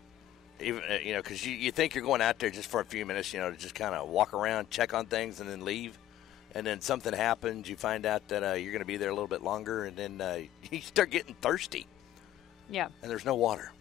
Even uh, you know, because you, you think you're going out there just for a few minutes, you know, to just kind of walk around, check on things, and then leave. And then something happens, you find out that uh, you're going to be there a little bit longer, and then uh, you start getting thirsty, Yeah. and there's no water.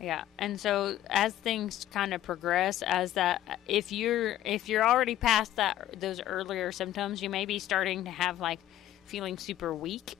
Yeah, and so as things kind of progress, as that if you're if you're already past that those earlier symptoms, you may be starting to have like feeling super weak,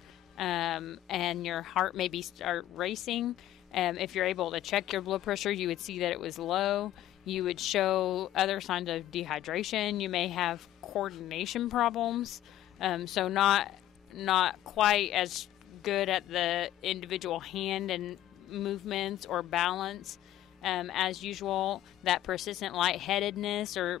um, and your heart maybe start racing. Um, if you're able to check your blood pressure, you would see that it was low. You would show other signs of dehydration. You may have coordination problems, um, so not not quite as good at the individual hand and movements or balance um, as usual. That persistent lightheadedness, or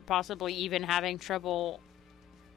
possibly even having trouble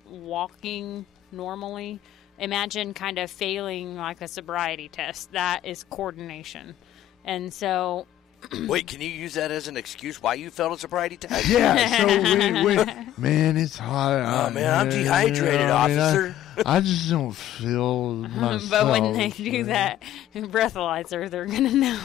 walking normally. Imagine kind of failing like a sobriety test. That is coordination. And so, Wait, can you use that as an excuse why you failed a sobriety test? Yeah, so we, we, man, it's hot. Oh, out Oh, man, I'm here, dehydrated, you know, I mean, I- officer. I, just don't feel myself. but when they do man. that breathalyzer, they're going to know.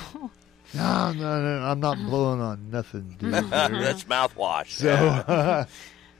no, no, no, I'm not blowing on nothing, dude. That's mouthwash. so,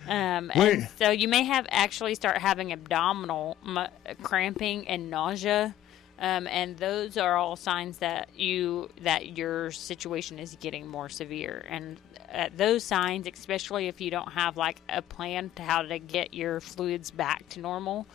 Um, and so you may have actually start having abdominal mu- cramping and nausea, um, and those are all signs that you that your situation is getting more severe. And uh, those signs, especially if you don't have like a plan to how to get your fluids back to normal,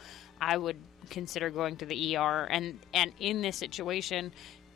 I would consider going to the ER. And and in this situation,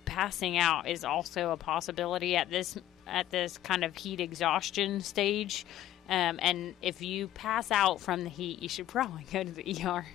passing out is also a possibility at this at this kind of heat exhaustion stage. Um, and if you pass out from the heat, you should probably go to the ER.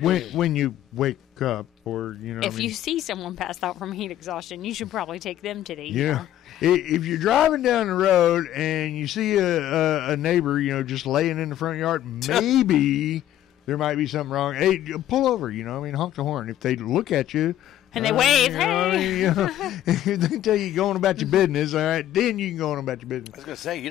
when when you wake up, or you know, if I mean, you see someone passed out from heat exhaustion, you should probably take them to the Yeah. ER. If you're driving down the road and you see a, a, a neighbor, you know, just laying in the front yard, maybe there might be something wrong. Hey, pull over, you know, I mean, honk the horn. If they look at you, And they wave, you know, I "Hey." mean, you know, if they tell you you're going about your business, all right, then you can go on about your business. I was going to say, you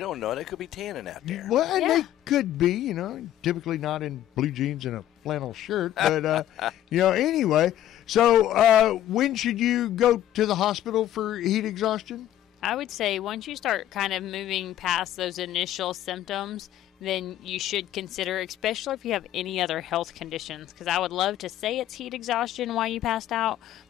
don't know. They could be tanning out there. Well, and Yeah. they could be, you know, typically not in blue jeans and a flannel shirt, but uh, you know, anyway. So, uh, when should you go to the hospital for heat exhaustion? I would say once you start kind of moving past those initial symptoms, then you should consider, especially if you have any other health conditions, because I would love to say it's heat exhaustion why you passed out,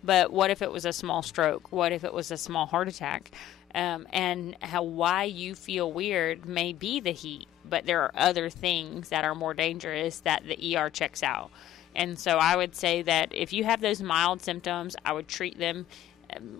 but what if it was a small stroke? What if it was a small heart attack? Um, and how why you feel weird may be the heat, but there are other things that are more dangerous that the ER checks out. And so I would say that if you have those mild symptoms, I would treat them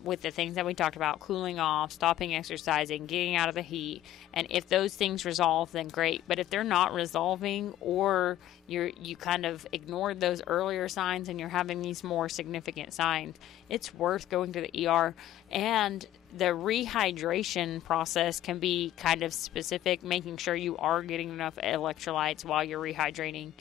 with the things that we talked about cooling off, stopping exercising, getting out of the heat. And if those things resolve, then great. But if they're not resolving or you're you kind of ignored those earlier signs and you're having these more significant signs, it's worth going to the ER. And the rehydration process can be kind of specific, making sure you are getting enough electrolytes while you're rehydrating.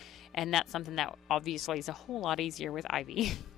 And that's something that obviously is a whole lot easier with IV.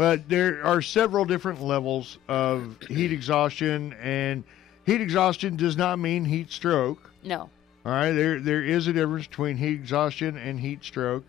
But there are several different levels of heat exhaustion, and heat exhaustion does not mean heat stroke. no. All right, there there is a difference between heat exhaustion and heat stroke,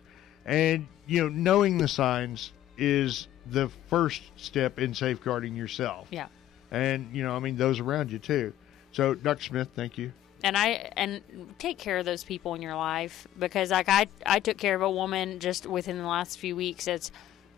and you know knowing the signs is the first step in safeguarding yourself. Yeah. and you know I mean those around you too. So, Dr. Smith, thank you. and I and take care of those people in your life because like I I took care of a woman just within the last few weeks that's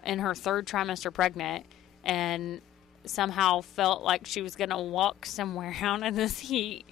in her third trimester pregnant and somehow felt like she was gonna walk somewhere out in this heat.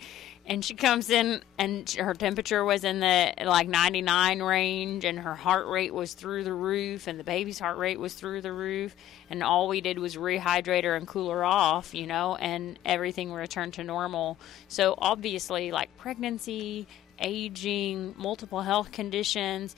And she comes in and her temperature was in the like 99 range and her heart rate was through the roof and the baby's heart rate was through the roof. And all we did was rehydrate her and cool her off you know and everything returned to normal. So obviously like pregnancy aging multiple health conditions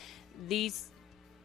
these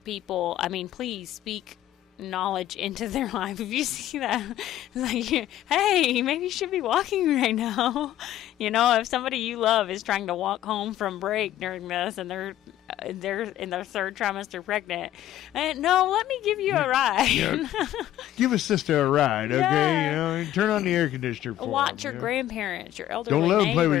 people i mean please speak knowledge into their life. If you see that, like, hey, maybe you should be walking right now. You know, if somebody you love is trying to walk home from break during this and they're they're in their third trimester pregnant, and no, let me give you a ride. Yeah. Give a sister a ride, okay? Yeah. You know, turn on the air conditioner for Watch 'em, your you know? grandparents, your elderly Don't let them play with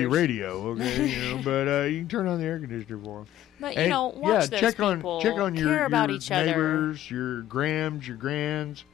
your radio, okay? you know, but uh, you can turn on the air conditioner for them. But you And, know, watch yeah, those check people. on check on your, care about your each other. neighbors, your grams, your grands.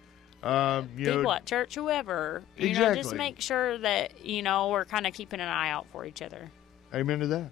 Um, you People know, at church, whoever. You know, just make sure that you know we're kind of keeping an eye out for each other. Amen to that.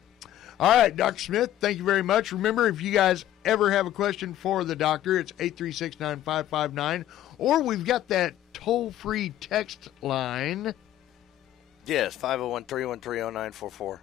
All right, Dr. Smith, thank you very much. Remember, if you guys ever have a question for the doctor, it's 836 9559, or we've got that toll free text line. Yes, 501 313 0944.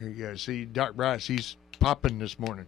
Here you go. See, Doc Bryce, he's popping this morning.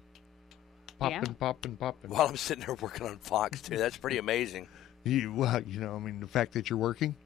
Popping, Yeah. popping, popping. While I'm sitting there working on Fox, too. That's pretty amazing. You, well, you know, I mean, the fact that you're working.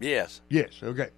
Yes. Yes. Okay.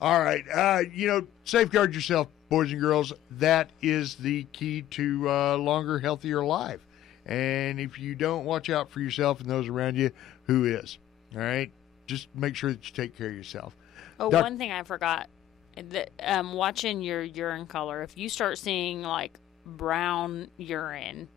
All right. Uh, you know, safeguard yourself, boys and girls. That is the key to uh, longer, healthier life. And if you don't watch out for yourself and those around you, who is? All right. Just make sure that you take care of yourself. Oh, Doc- one thing I forgot. The, um, watching your urine color. If you start seeing like brown urine,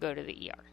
go to the ER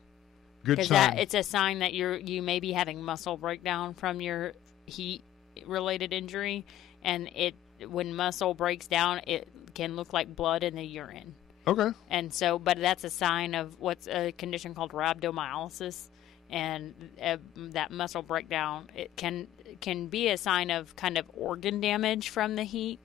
Good because sign. that it's a sign that you're you may be having muscle breakdown from your heat related injury, and it when muscle breaks down, it can look like blood in the urine. okay. And so, but that's a sign of what's a condition called rhabdomyolysis, and uh, that muscle breakdown. It can can be a sign of kind of organ damage from the heat,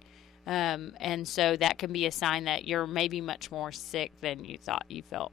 um, and so that can be a sign that you're maybe much more sick than you thought you felt.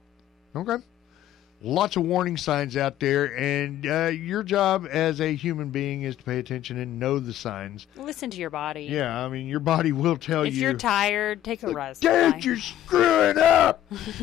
Okay. Lots of warning signs out there, and uh, your job as a human being is to pay attention and know the signs. Listen to your body. Yeah, I mean, your body will tell If you. If you're tired, take a rest. Dad, you're screwing up.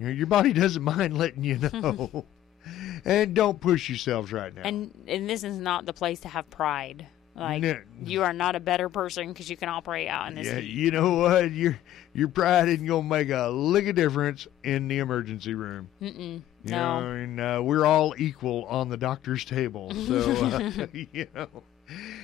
You your body doesn't mind letting you know. and don't push yourselves right now. and and this is not the place to have pride. Like No. you are not a better person because you can operate out in this yeah, heat. you know what? Your your pride isn't gonna make a lick of difference in the emergency room. Mm-mm. You No. know, and uh, we're all equal on the doctor's table. So uh, you know,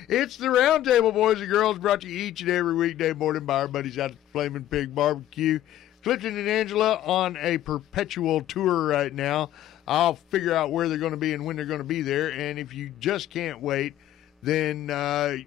it's the round table, boys and girls, brought to you each and every weekday morning by our buddies out at Flaming Pig Barbecue. Clifton and Angela on a perpetual tour right now. I'll figure out where they're going to be and when they're going to be there. And if you just can't wait, then uh,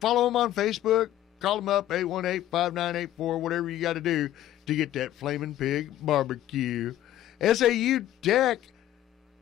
follow them on Facebook. Call them up, 818-5984, whatever you got to do to get that Flaming Pig Barbecue. SAU Tech,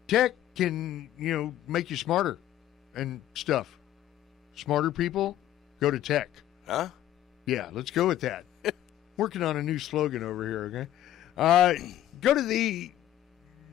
Tech can, you know, make you smarter and stuff. Smarter people, go to Tech. Huh? Yeah, let's go with that. Working on a new slogan over here, okay? Uh, go to the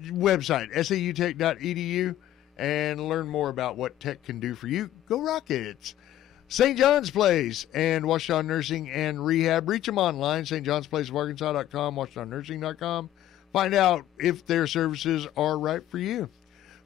website, sautech.edu, and learn more about what tech can do for you. Go Rockets! St. John's Place and Washington Nursing and Rehab. Reach them online, stjohnsplaceofarkansas.com, washingtonnursing.com. Find out if their services are right for you.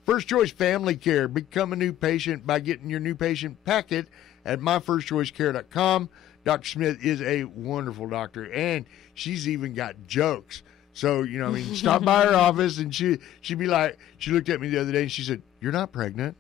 First Choice Family Care. Become a new patient by getting your new patient packet at myfirstchoicecare.com. Dr. Smith is a wonderful doctor, and she's even got jokes. So, you know, I mean, stop by her office, and she, she'd be like, she looked at me the other day, and she said, You're not pregnant.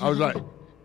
I was like,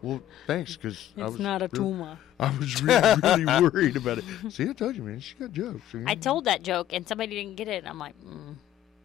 Well, thanks, because I It's was not a real- tumor. I was really, really worried about it. See, I told you, man, she got jokes. I told that joke and somebody didn't get it. I'm like, mm.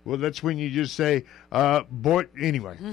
Well, that's when you just say, uh, boy, anyway.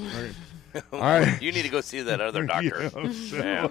Okay. All right. You need to go see that other doctor. You know, so- Yeah.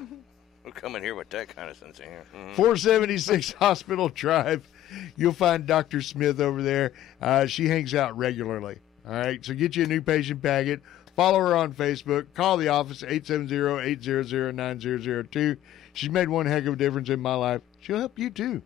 We'll come in here with that kind of sense here. Mhm. 476 Hospital Drive. You'll find Dr. Smith over there. Uh, she hangs out regularly. All right. So get you a new patient packet. Follow her on Facebook. Call the office 870-800-9002. She's made one heck of a difference in my life. She'll help you too.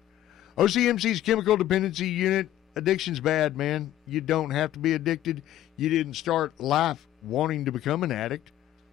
OCMC's chemical dependency unit. Addiction's bad, man. You don't have to be addicted. You didn't start life wanting to become an addict.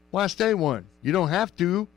Why stay one? You don't have to.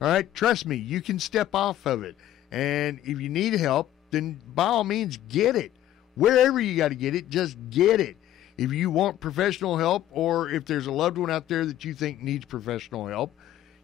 All right, trust me, you can step off of it. And if you need help, then by all means get it. Wherever you got to get it, just get it. If you want professional help or if there's a loved one out there that you think needs professional help,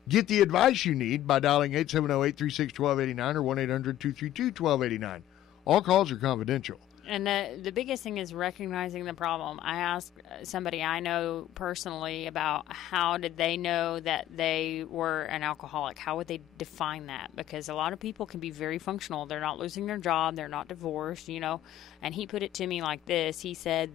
get the advice you need by dialing 870-836-1289 or 1-800-232-1289. All calls are confidential. And the, the biggest thing is recognizing the problem. I asked uh, somebody I know personally about how did they know that they were an alcoholic? How would they define that? Because a lot of people can be very functional. They're not losing their job, they're not divorced, you know. And he put it to me like this He said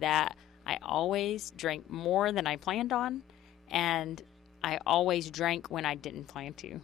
that I always drank more than I planned on, and I always drank when I didn't plan to.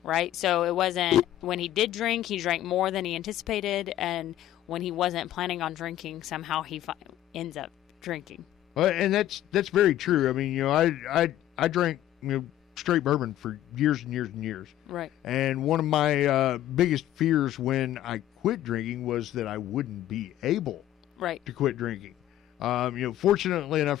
Right? So it wasn't when he did drink, he drank more than he anticipated. And when he wasn't planning on drinking, somehow he fi- ends up drinking. Well, and that's that's very true. I mean, you know, I I I drank you know straight bourbon for years and years and years. Right. And one of my uh, biggest fears when I quit drinking was that I wouldn't be able Right. to quit drinking. Um, you know, fortunately enough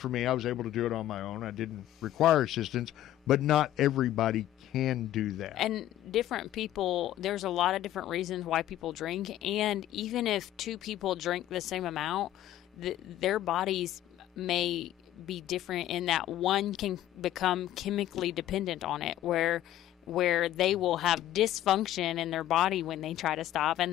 for me, I was able to do it on my own. I didn't require assistance, but not everybody can do that. And different people, there's a lot of different reasons why people drink. And even if two people drink the same amount, th- their bodies may be different in that one can become chemically dependent on it, where where they will have dysfunction in their body when they try to stop, and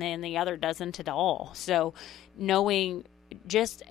then the other doesn't at all. So, knowing just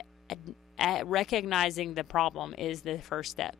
recognizing the problem is the first step.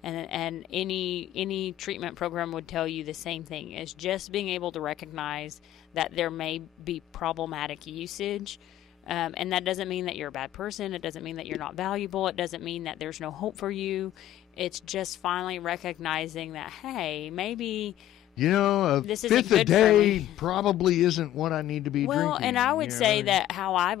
And and any any treatment program would tell you the same thing is just being able to recognize that there may be problematic usage. Um, and that doesn't mean that you're a bad person. It doesn't mean that you're not valuable. It doesn't mean that there's no hope for you. It's just finally recognizing that hey maybe you know, a This fifth a day probably isn't what I need to be well, drinking. Well, and I would you say know? that how I've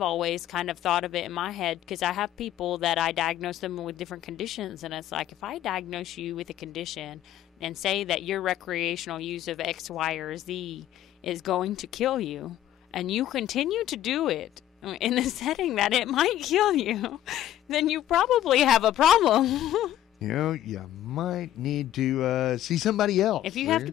always kind of thought of it in my head because I have people that I diagnose them with different conditions, and it's like if I diagnose you with a condition and say that your recreational use of X, Y, or Z is going to kill you, and you continue to do it in the setting that it might kill you, then you probably have a problem. You know, you might need to uh, see somebody else. If you have to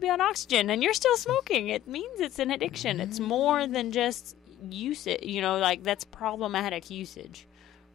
be on oxygen and you're still smoking, it means it's an addiction. It's more than just usage. You know, like that's problematic usage,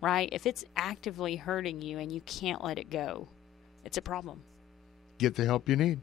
right? If it's actively hurting you and you can't let it go, it's a problem. get the help you need.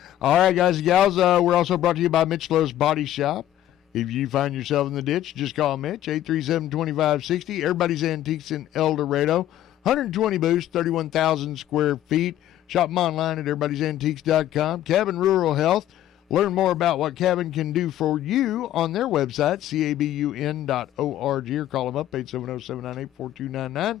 All right, guys and gals, uh, we're also brought to you by Mitch Lowe's Body Shop. If you find yourself in the ditch, just call Mitch, 837-2560. Everybody's Antiques in El Dorado. 120 booths, 31,000 square feet. Shop them online at everybody'santiques.com. Cabun Rural Health. Learn more about what Cabun can do for you on their website, cabun.org, or call them up, 870-798-4299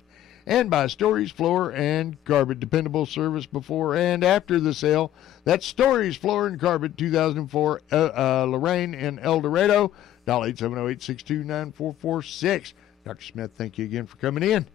and by Stories Floor and Carpet. Dependable service before and after the sale. That's Stories Floor and Carpet 2004 uh, uh, Lorraine in El Dorado. Dial 870-862-9446. Dr. Smith, thank you again for coming in.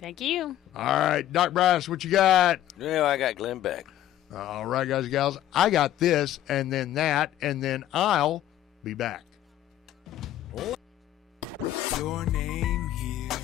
Thank you. All right, Doc Bryce, what you got? Yeah, I got Glenn Beck. Uh, all right, guys and gals, I got this and then that, and then I'll be back. Your name here.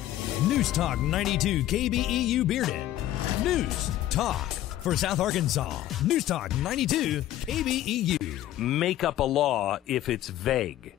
News Talk 92 KBEU Bearden. News Talk for South Arkansas. News Talk 92 KBEU. make up a law if it's vague.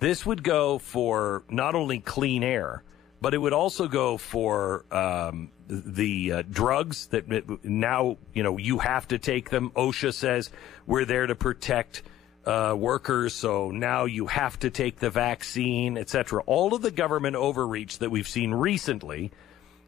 This would go for not only clean air, but it would also go for um, the uh, drugs that now you know you have to take them. OSHA says we're there to protect uh, workers, so now you have to take the vaccine, etc. All of the government overreach that we've seen recently,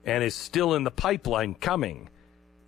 and is still in the pipeline coming.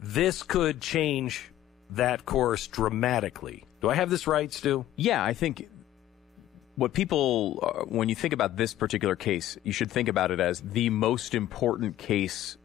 This could change that course dramatically. Do I have this right, Stu? Yeah, I think what people, uh, when you think about this particular case, you should think about it as the most important case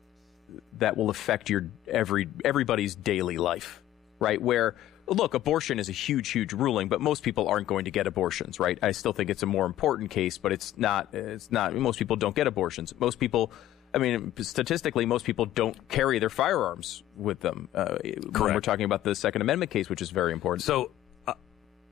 that will affect your every everybody's daily life, right? Where look, abortion is a huge, huge ruling, but most people aren't going to get abortions, right? I still think it's a more important case, but it's not. It's not. Most people don't get abortions. Most people. I mean, statistically, most people don't carry their firearms with them. Uh, when we're talking about the Second Amendment case, which is very important. So,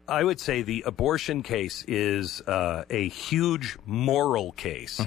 I would say the abortion case is uh, a huge moral case,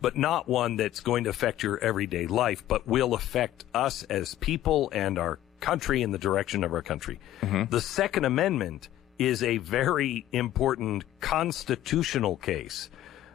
but not one that's going to affect your everyday life, but will affect us as people and our country and the direction of our country. The Second Amendment is a very important constitutional case.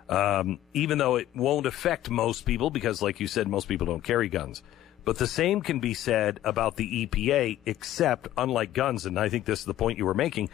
Um, even though it won't affect most people, because, like you said, most people don't carry guns. But the same can be said about the EPA, except unlike guns, and I think this is the point you were making,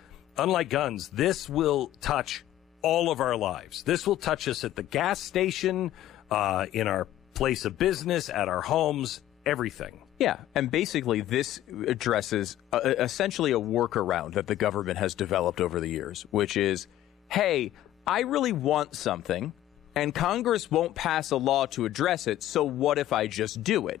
unlike guns, this will touch all of our lives. This will touch us at the gas station, uh, in our place of business, at our homes, everything. Yeah, and basically, this addresses uh, essentially a workaround that the government has developed over the years, which is hey, I really want something, and Congress won't pass a law to address it, so what if I just do it?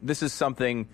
This is something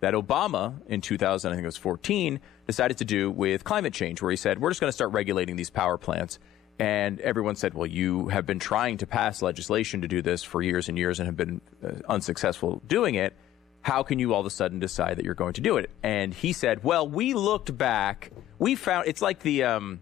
that Obama in 2000, I think it was 14, decided to do with climate change, where he said, we're just going to start regulating these power plants. And everyone said, well, you have been trying to pass legislation to do this for years and years and have been uh, unsuccessful doing it. How can you all of a sudden decide that you're going to do it? And he said, well, we looked back. We found it's like the. Um,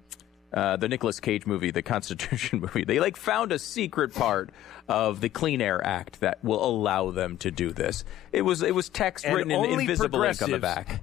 uh, the Nicolas Cage movie, the Constitution movie. They like found a secret part of the Clean Air Act that will allow them to do this. It was it was text And written in invisible ink on the back.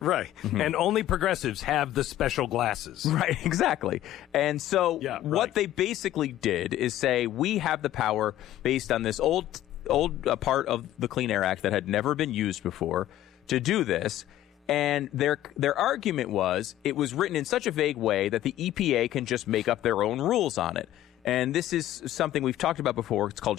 Right. And only progressives have the special glasses. Right, exactly. And so Yeah, what they basically did is say we have the power based on this old old uh, part of the Clean Air Act that had never been used before to do this. And their their argument was it was written in such a vague way that the EPA can just make up their own rules on it. And this is something we've talked about before. It's called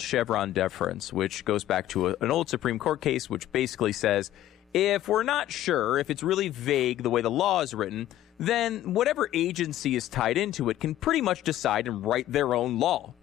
Chevron deference, which goes back to a, an old Supreme Court case, which basically says if we're not sure, if it's really vague the way the law is written, then whatever agency is tied into it can pretty much decide and write their own law.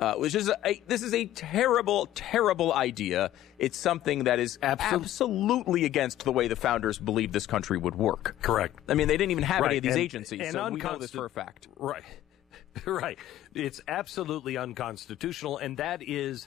Uh, which is a, a, this is a terrible, terrible idea. It's something that is absolutely against the way the founders believed this country would work. Correct. I mean, they didn't even have any of these and- agencies, and so we know this for a fact. Right. right. It's absolutely unconstitutional. And that is,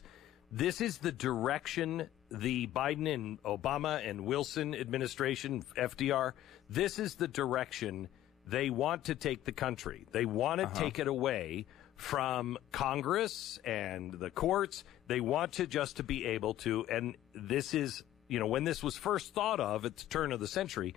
this is the direction the Biden and Obama and Wilson administration, FDR, this is the direction they want to take the country. They want to uh-huh. take it away from Congress and the courts. They want to just to be able to, and this is, you know, when this was first thought of at the turn of the century,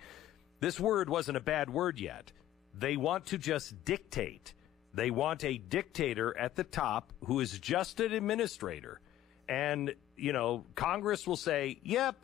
this word wasn't a bad word yet. They want to just dictate. They want a dictator at the top who is just an administrator. And, you know, Congress will say, yep,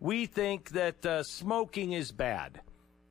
we think that uh, smoking is bad.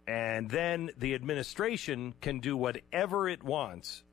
And then the administration can do whatever it wants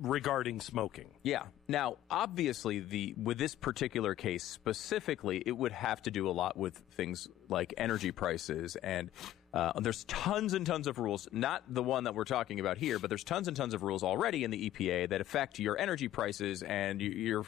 regarding smoking. Yeah. Now, obviously, the with this particular case specifically, it would have to do a lot with things like energy prices, and uh, there's tons and tons of rules. Not the one that we're talking about here, but there's tons and tons of rules already in the EPA that affect your energy prices and your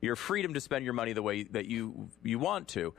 your freedom to spend your money the way that you you want to.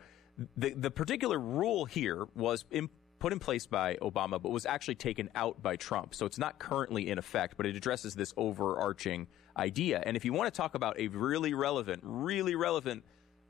The the particular rule here was. In, put in place by Obama, but was actually taken out by Trump. So it's not currently in effect, but it addresses this overarching idea. And if you want to talk about a really relevant, really relevant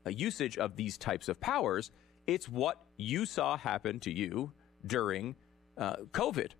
uh, usage of these types of powers, it's what you saw happen to you during uh, COVID,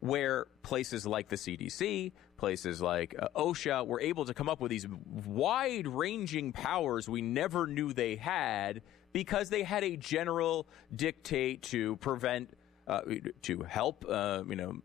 where places like the CDC, places like uh, OSHA were able to come up with these wide ranging powers we never knew they had because they had a general dictate to prevent, uh, to help, uh, you know,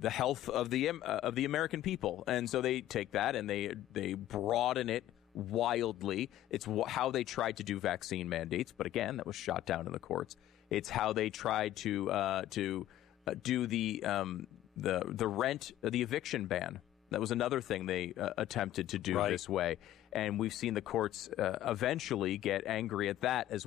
the health of the uh, of the American people, and so they take that and they they broaden it wildly. It's how they tried to do vaccine mandates, but again, that was shot down in the courts. It's how they tried to uh, to uh, do the um, the the rent the eviction ban. That was another thing they uh, attempted to do Right. this way, and we've seen the courts uh, eventually get angry at that as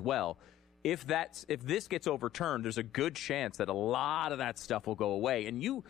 well. If that's if this gets overturned, there's a good chance that a lot of that stuff will go away. And you,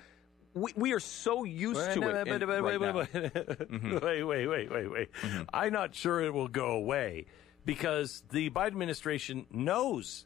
we, we are so used to it. in- Wait, wait, right wait, now. wait, wait, wait, wait, wait, wait. I'm not sure it will go away because the Biden administration knows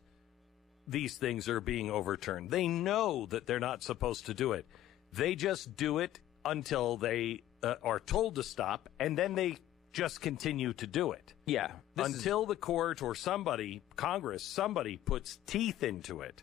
these things are being overturned. They know that they're not supposed to do it. They just do it until they uh, are told to stop, and then they just continue to do it. Yeah, this is- until the court or somebody, Congress, somebody puts teeth into it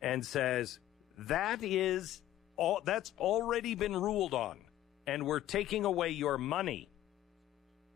and says that is all that's already been ruled on, and we're taking away your money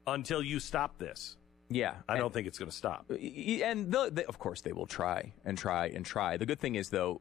until you stop this. Yeah, I don't think it's going to stop. And the, they, of course, they will try and try and try. The good thing is, though,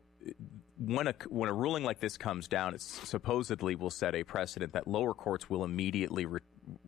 when a when a ruling like this comes down, it supposedly will set a precedent that lower courts will immediately re-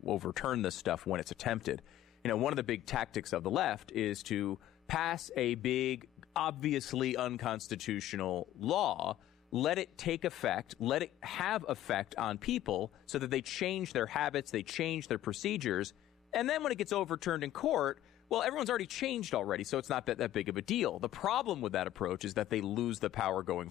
overturn this stuff when it's attempted. You know, one of the big tactics of the left is to pass a big, obviously unconstitutional law. Let it take effect, let it have effect on people so that they change their habits, they change their procedures, and then when it gets overturned in court, well, everyone's already changed already, so it's not that, that big of a deal. The problem with that approach is that they lose the power going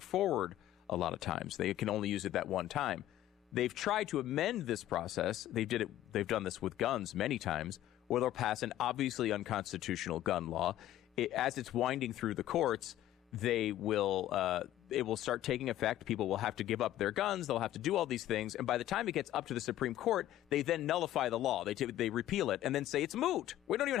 forward a lot of times. They can only use it that one time. They've tried to amend this process. They did it. They've done this with guns many times, where they'll pass an obviously unconstitutional gun law. It, as it's winding through the courts, they will uh, it will start taking effect. People will have to give up their guns. They'll have to do all these things, and by the time it gets up to the Supreme Court, they then nullify the law. They t- they repeal it and then say it's moot. We don't even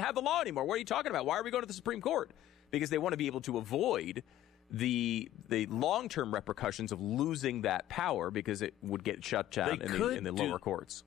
have the law anymore. What are you talking about? Why are we going to the Supreme Court? Because they want to be able to avoid the the long term repercussions of losing that power because it would get shut down in the, in the do- lower courts.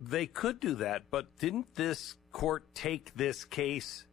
They could do that, but didn't this court take this case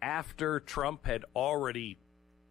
after Trump had already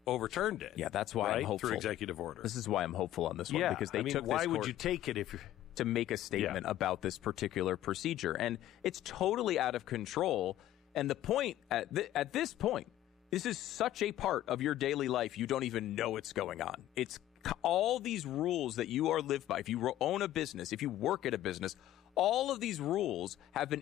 overturned it? Yeah, that's why right? I'm hopeful. through executive order. This is why I'm hopeful on this one Yeah, because they I mean, took. why would you take it if you're to make a statement about this particular procedure, and it's totally out of control. And the point at th- at this point, this is such a part of your daily life you don't even know it's going on. It's all these rules that you are lived by. If you own a business, if you work at a business, all of these rules have been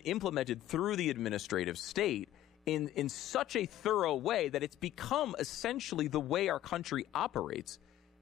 implemented through the administrative state in in such a thorough way that it's become essentially the way our country operates.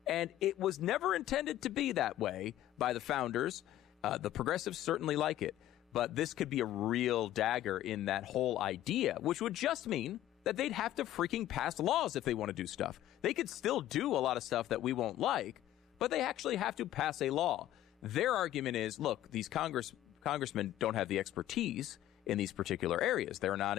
And it was never intended to be that way by the founders. Uh, the progressives certainly like it. But this could be a real dagger in that whole idea, which would just mean that they'd have to freaking pass laws if they want to do stuff. They could still do a lot of stuff that we won't like, but they actually have to pass a law. Their argument is look, these Congress, congressmen don't have the expertise in these particular areas. They're not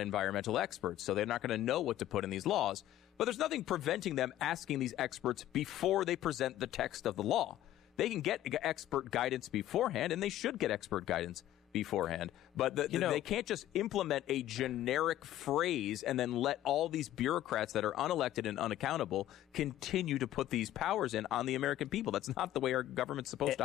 environmental experts, so they're not going to know what to put in these laws. But there's nothing preventing them asking these experts before they present the text of the law. They can get expert guidance beforehand, and they should get expert guidance beforehand. But the, You know- they can't just implement a generic phrase and then let all these bureaucrats that are unelected and unaccountable continue to put these powers in on the American people. That's not the way our government's supposed to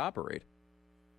operate.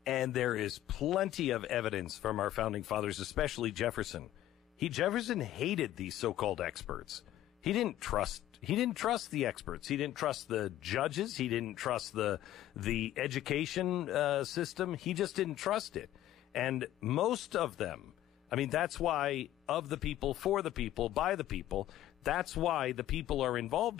And there is plenty of evidence from our founding fathers, especially Jefferson. He Jefferson hated these so-called experts. He didn't trust he didn't trust the experts. He didn't trust the judges. He didn't trust the the education uh, system. He just didn't trust it. And most of them, I mean, that's why of the people, for the people, by the people. That's why the people are involved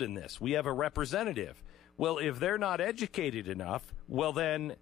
in this. We have a representative. Well, if they're not educated enough, well then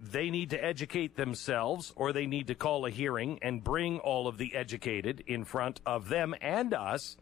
they need to educate themselves or they need to call a hearing and bring all of the educated in front of them and us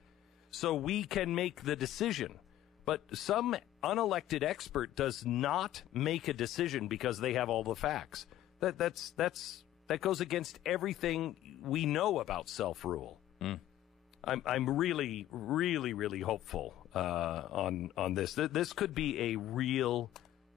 so we can make the decision. But some unelected expert does not make a decision because they have all the facts. That that's that's that goes against everything we know about self-rule. I'm I'm really really really hopeful uh, on on this. Th- This could be a real,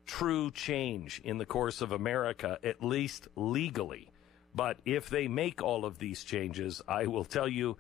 true change in the course of America, at least legally. But if they make all of these changes, I will tell you,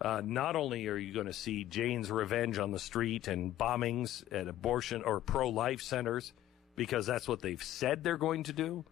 uh, not only are you going to see Jane's revenge on the street and bombings at abortion or pro-life centers, because that's what they've said they're going to do,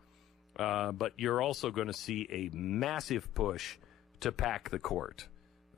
uh, but you're also going to see a massive push to pack the court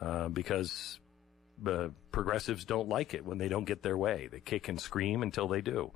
uh, because the progressives don't like it when they don't get their way. They kick and scream until they do.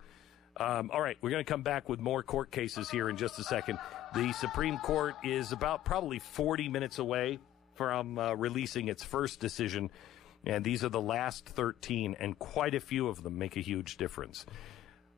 Um, all right, we're going to come back with more court cases here in just a second. The Supreme Court is about probably 40 minutes away from uh, releasing its first decision, and these are the last 13, and quite a few of them make a huge difference.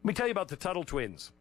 Let me tell you about the Tuttle twins.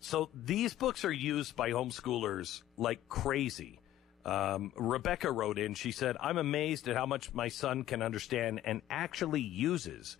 So these books are used by homeschoolers like crazy. Um, Rebecca wrote in, she said, I'm amazed at how much my son can understand and actually uses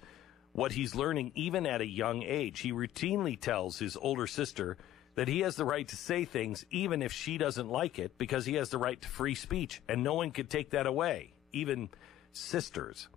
what he's learning even at a young age. He routinely tells his older sister that he has the right to say things even if she doesn't like it because he has the right to free speech and no one can take that away, even sisters.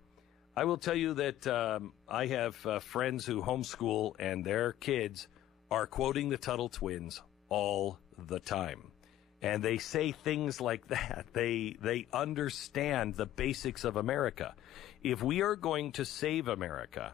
I will tell you that um, I have uh, friends who homeschool, and their kids are quoting the Tuttle twins all the time. And they say things like that. They they understand the basics of America. If we are going to save America,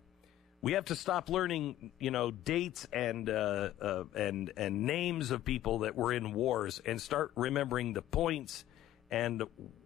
we have to stop learning, you know, dates and uh, uh, and and names of people that were in wars, and start remembering the points and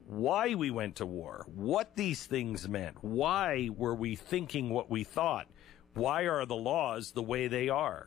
why we went to war, what these things meant, why were we thinking what we thought, why are the laws the way they are.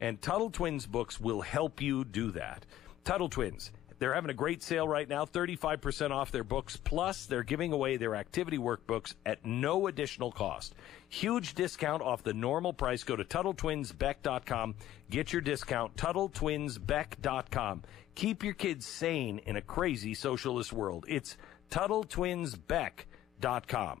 And Tuttle Twins books will help you do that. Tuttle Twins, they're having a great sale right now, 35% off their books, plus they're giving away their activity workbooks at no additional cost. Huge discount off the normal price. Go to TuttleTwinsBeck.com. Get your discount, TuttleTwinsBeck.com. Keep your kids sane in a crazy socialist world. It's TuttleTwinsBeck.com.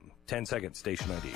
10 seconds, station ID.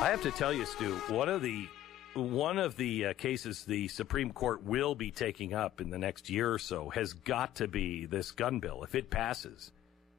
I have to tell you, Stu, one of the one of the uh, cases the Supreme Court will be taking up in the next year or so has got to be this gun bill. If it passes,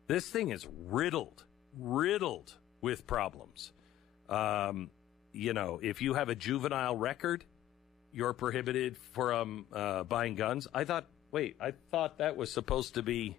this thing is riddled, riddled with problems. Um, you know, if you have a juvenile record, you're prohibited from uh, buying guns. I thought, wait, I thought that was supposed to be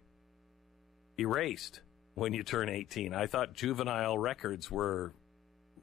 erased when you turn 18. I thought juvenile records were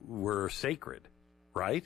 were sacred, right?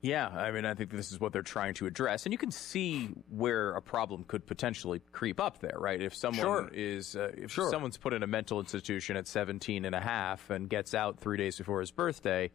Yeah, I mean, I think this is what they're trying to address, and you can see where a problem could potentially creep up there, right? If someone Sure. is, uh, if Sure. someone's put in a mental institution at 17 and a half and gets out three days before his birthday,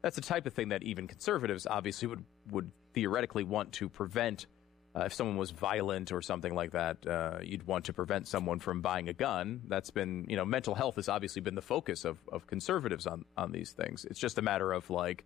that's the type of thing that even conservatives obviously would would theoretically want to prevent. Uh, if someone was violent or something like that, uh, you'd want to prevent someone from buying a gun. That's been, you know, mental health has obviously been the focus of, of conservatives on, on these things. It's just a matter of like,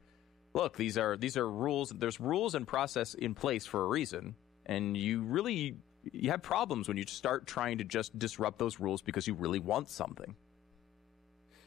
look, these are these are rules. There's rules and process in place for a reason, and you really you have problems when you start trying to just disrupt those rules because you really want something.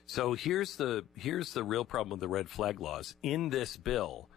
So here's the here's the real problem with the red flag laws. In this bill,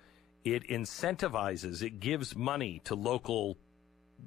it incentivizes, it gives money to local,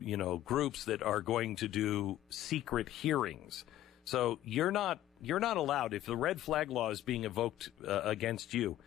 you know, groups that are going to do secret hearings. So you're not you're not allowed if the red flag law is being evoked uh, against you.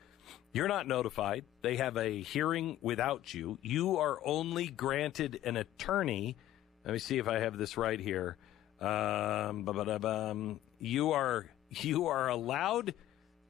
You're not notified. They have a hearing without you. You are only granted an attorney. Let me see if I have this right here. Um, you are you are allowed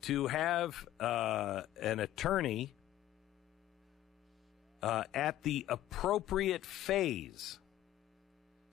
to have uh, an attorney uh, at the appropriate phase.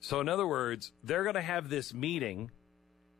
So, in other words, they're going to have this meeting,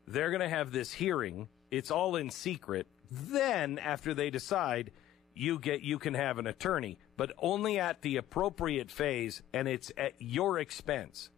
they're going to have this hearing. It's all in secret. Then, after they decide, you get you can have an attorney, but only at the appropriate phase, and it's at your expense.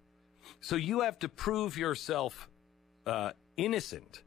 So you have to prove yourself uh, innocent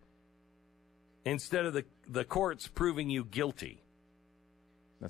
instead of the the courts proving you guilty.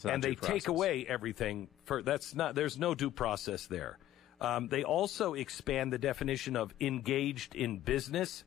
And they take away everything for that's not there's no due process there. Um, they also expand the definition of engaged in business.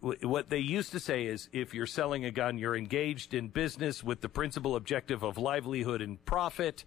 What they used to say is if you're selling a gun, you're engaged in business with the principal objective of livelihood and profit.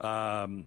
Um,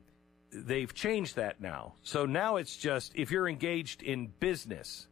they've changed that now. So now it's just if you're engaged in business.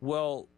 Well,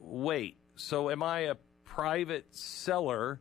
wait. So am I a private seller?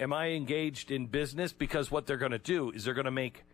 Am I engaged in business? Because what they're going to do is they're going to make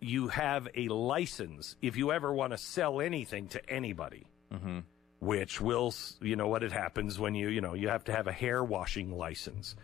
you have a license if you ever want to sell anything to anybody. Mm-hmm. Which will, you know, what it happens when you, you know, you have to have a hair washing license.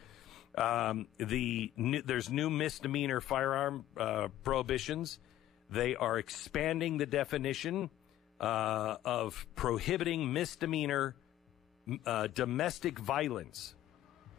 Um, the new, there's new misdemeanor firearm uh, prohibitions. They are expanding the definition uh, of prohibiting misdemeanor uh, domestic violence,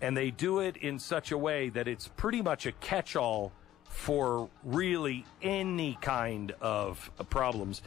and they do it in such a way that it's pretty much a catch-all for really any kind of problems,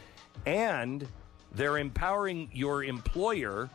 and they're empowering your employer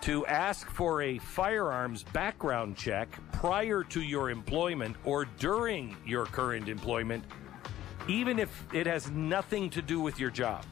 to ask for a firearms background check prior to your employment or during your current employment, even if it has nothing to do with your job.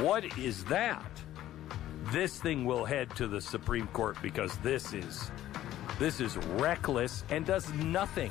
What is that? This thing will head to the Supreme Court because this is this is reckless and does nothing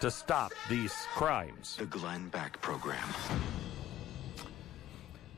to stop these crimes. The Glenn Beck Program.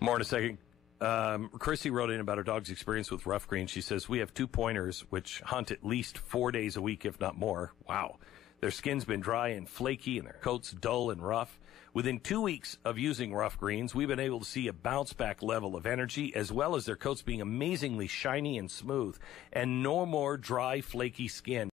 More in a second. Um, Chrissy wrote in about her dog's experience with Ruff Green. She says, We have two pointers which hunt at least four days a week, if not more. Wow. Their skin's been dry and flaky and their coats dull and rough. Within two weeks of using Ruff Greens, we've been able to see a bounce back level of energy as well as their coats being amazingly shiny and smooth and no more dry, flaky skin.